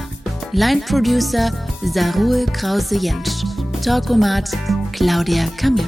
Line Producer Sarul Krause-Jentsch. Talkomat Claudia Kamit.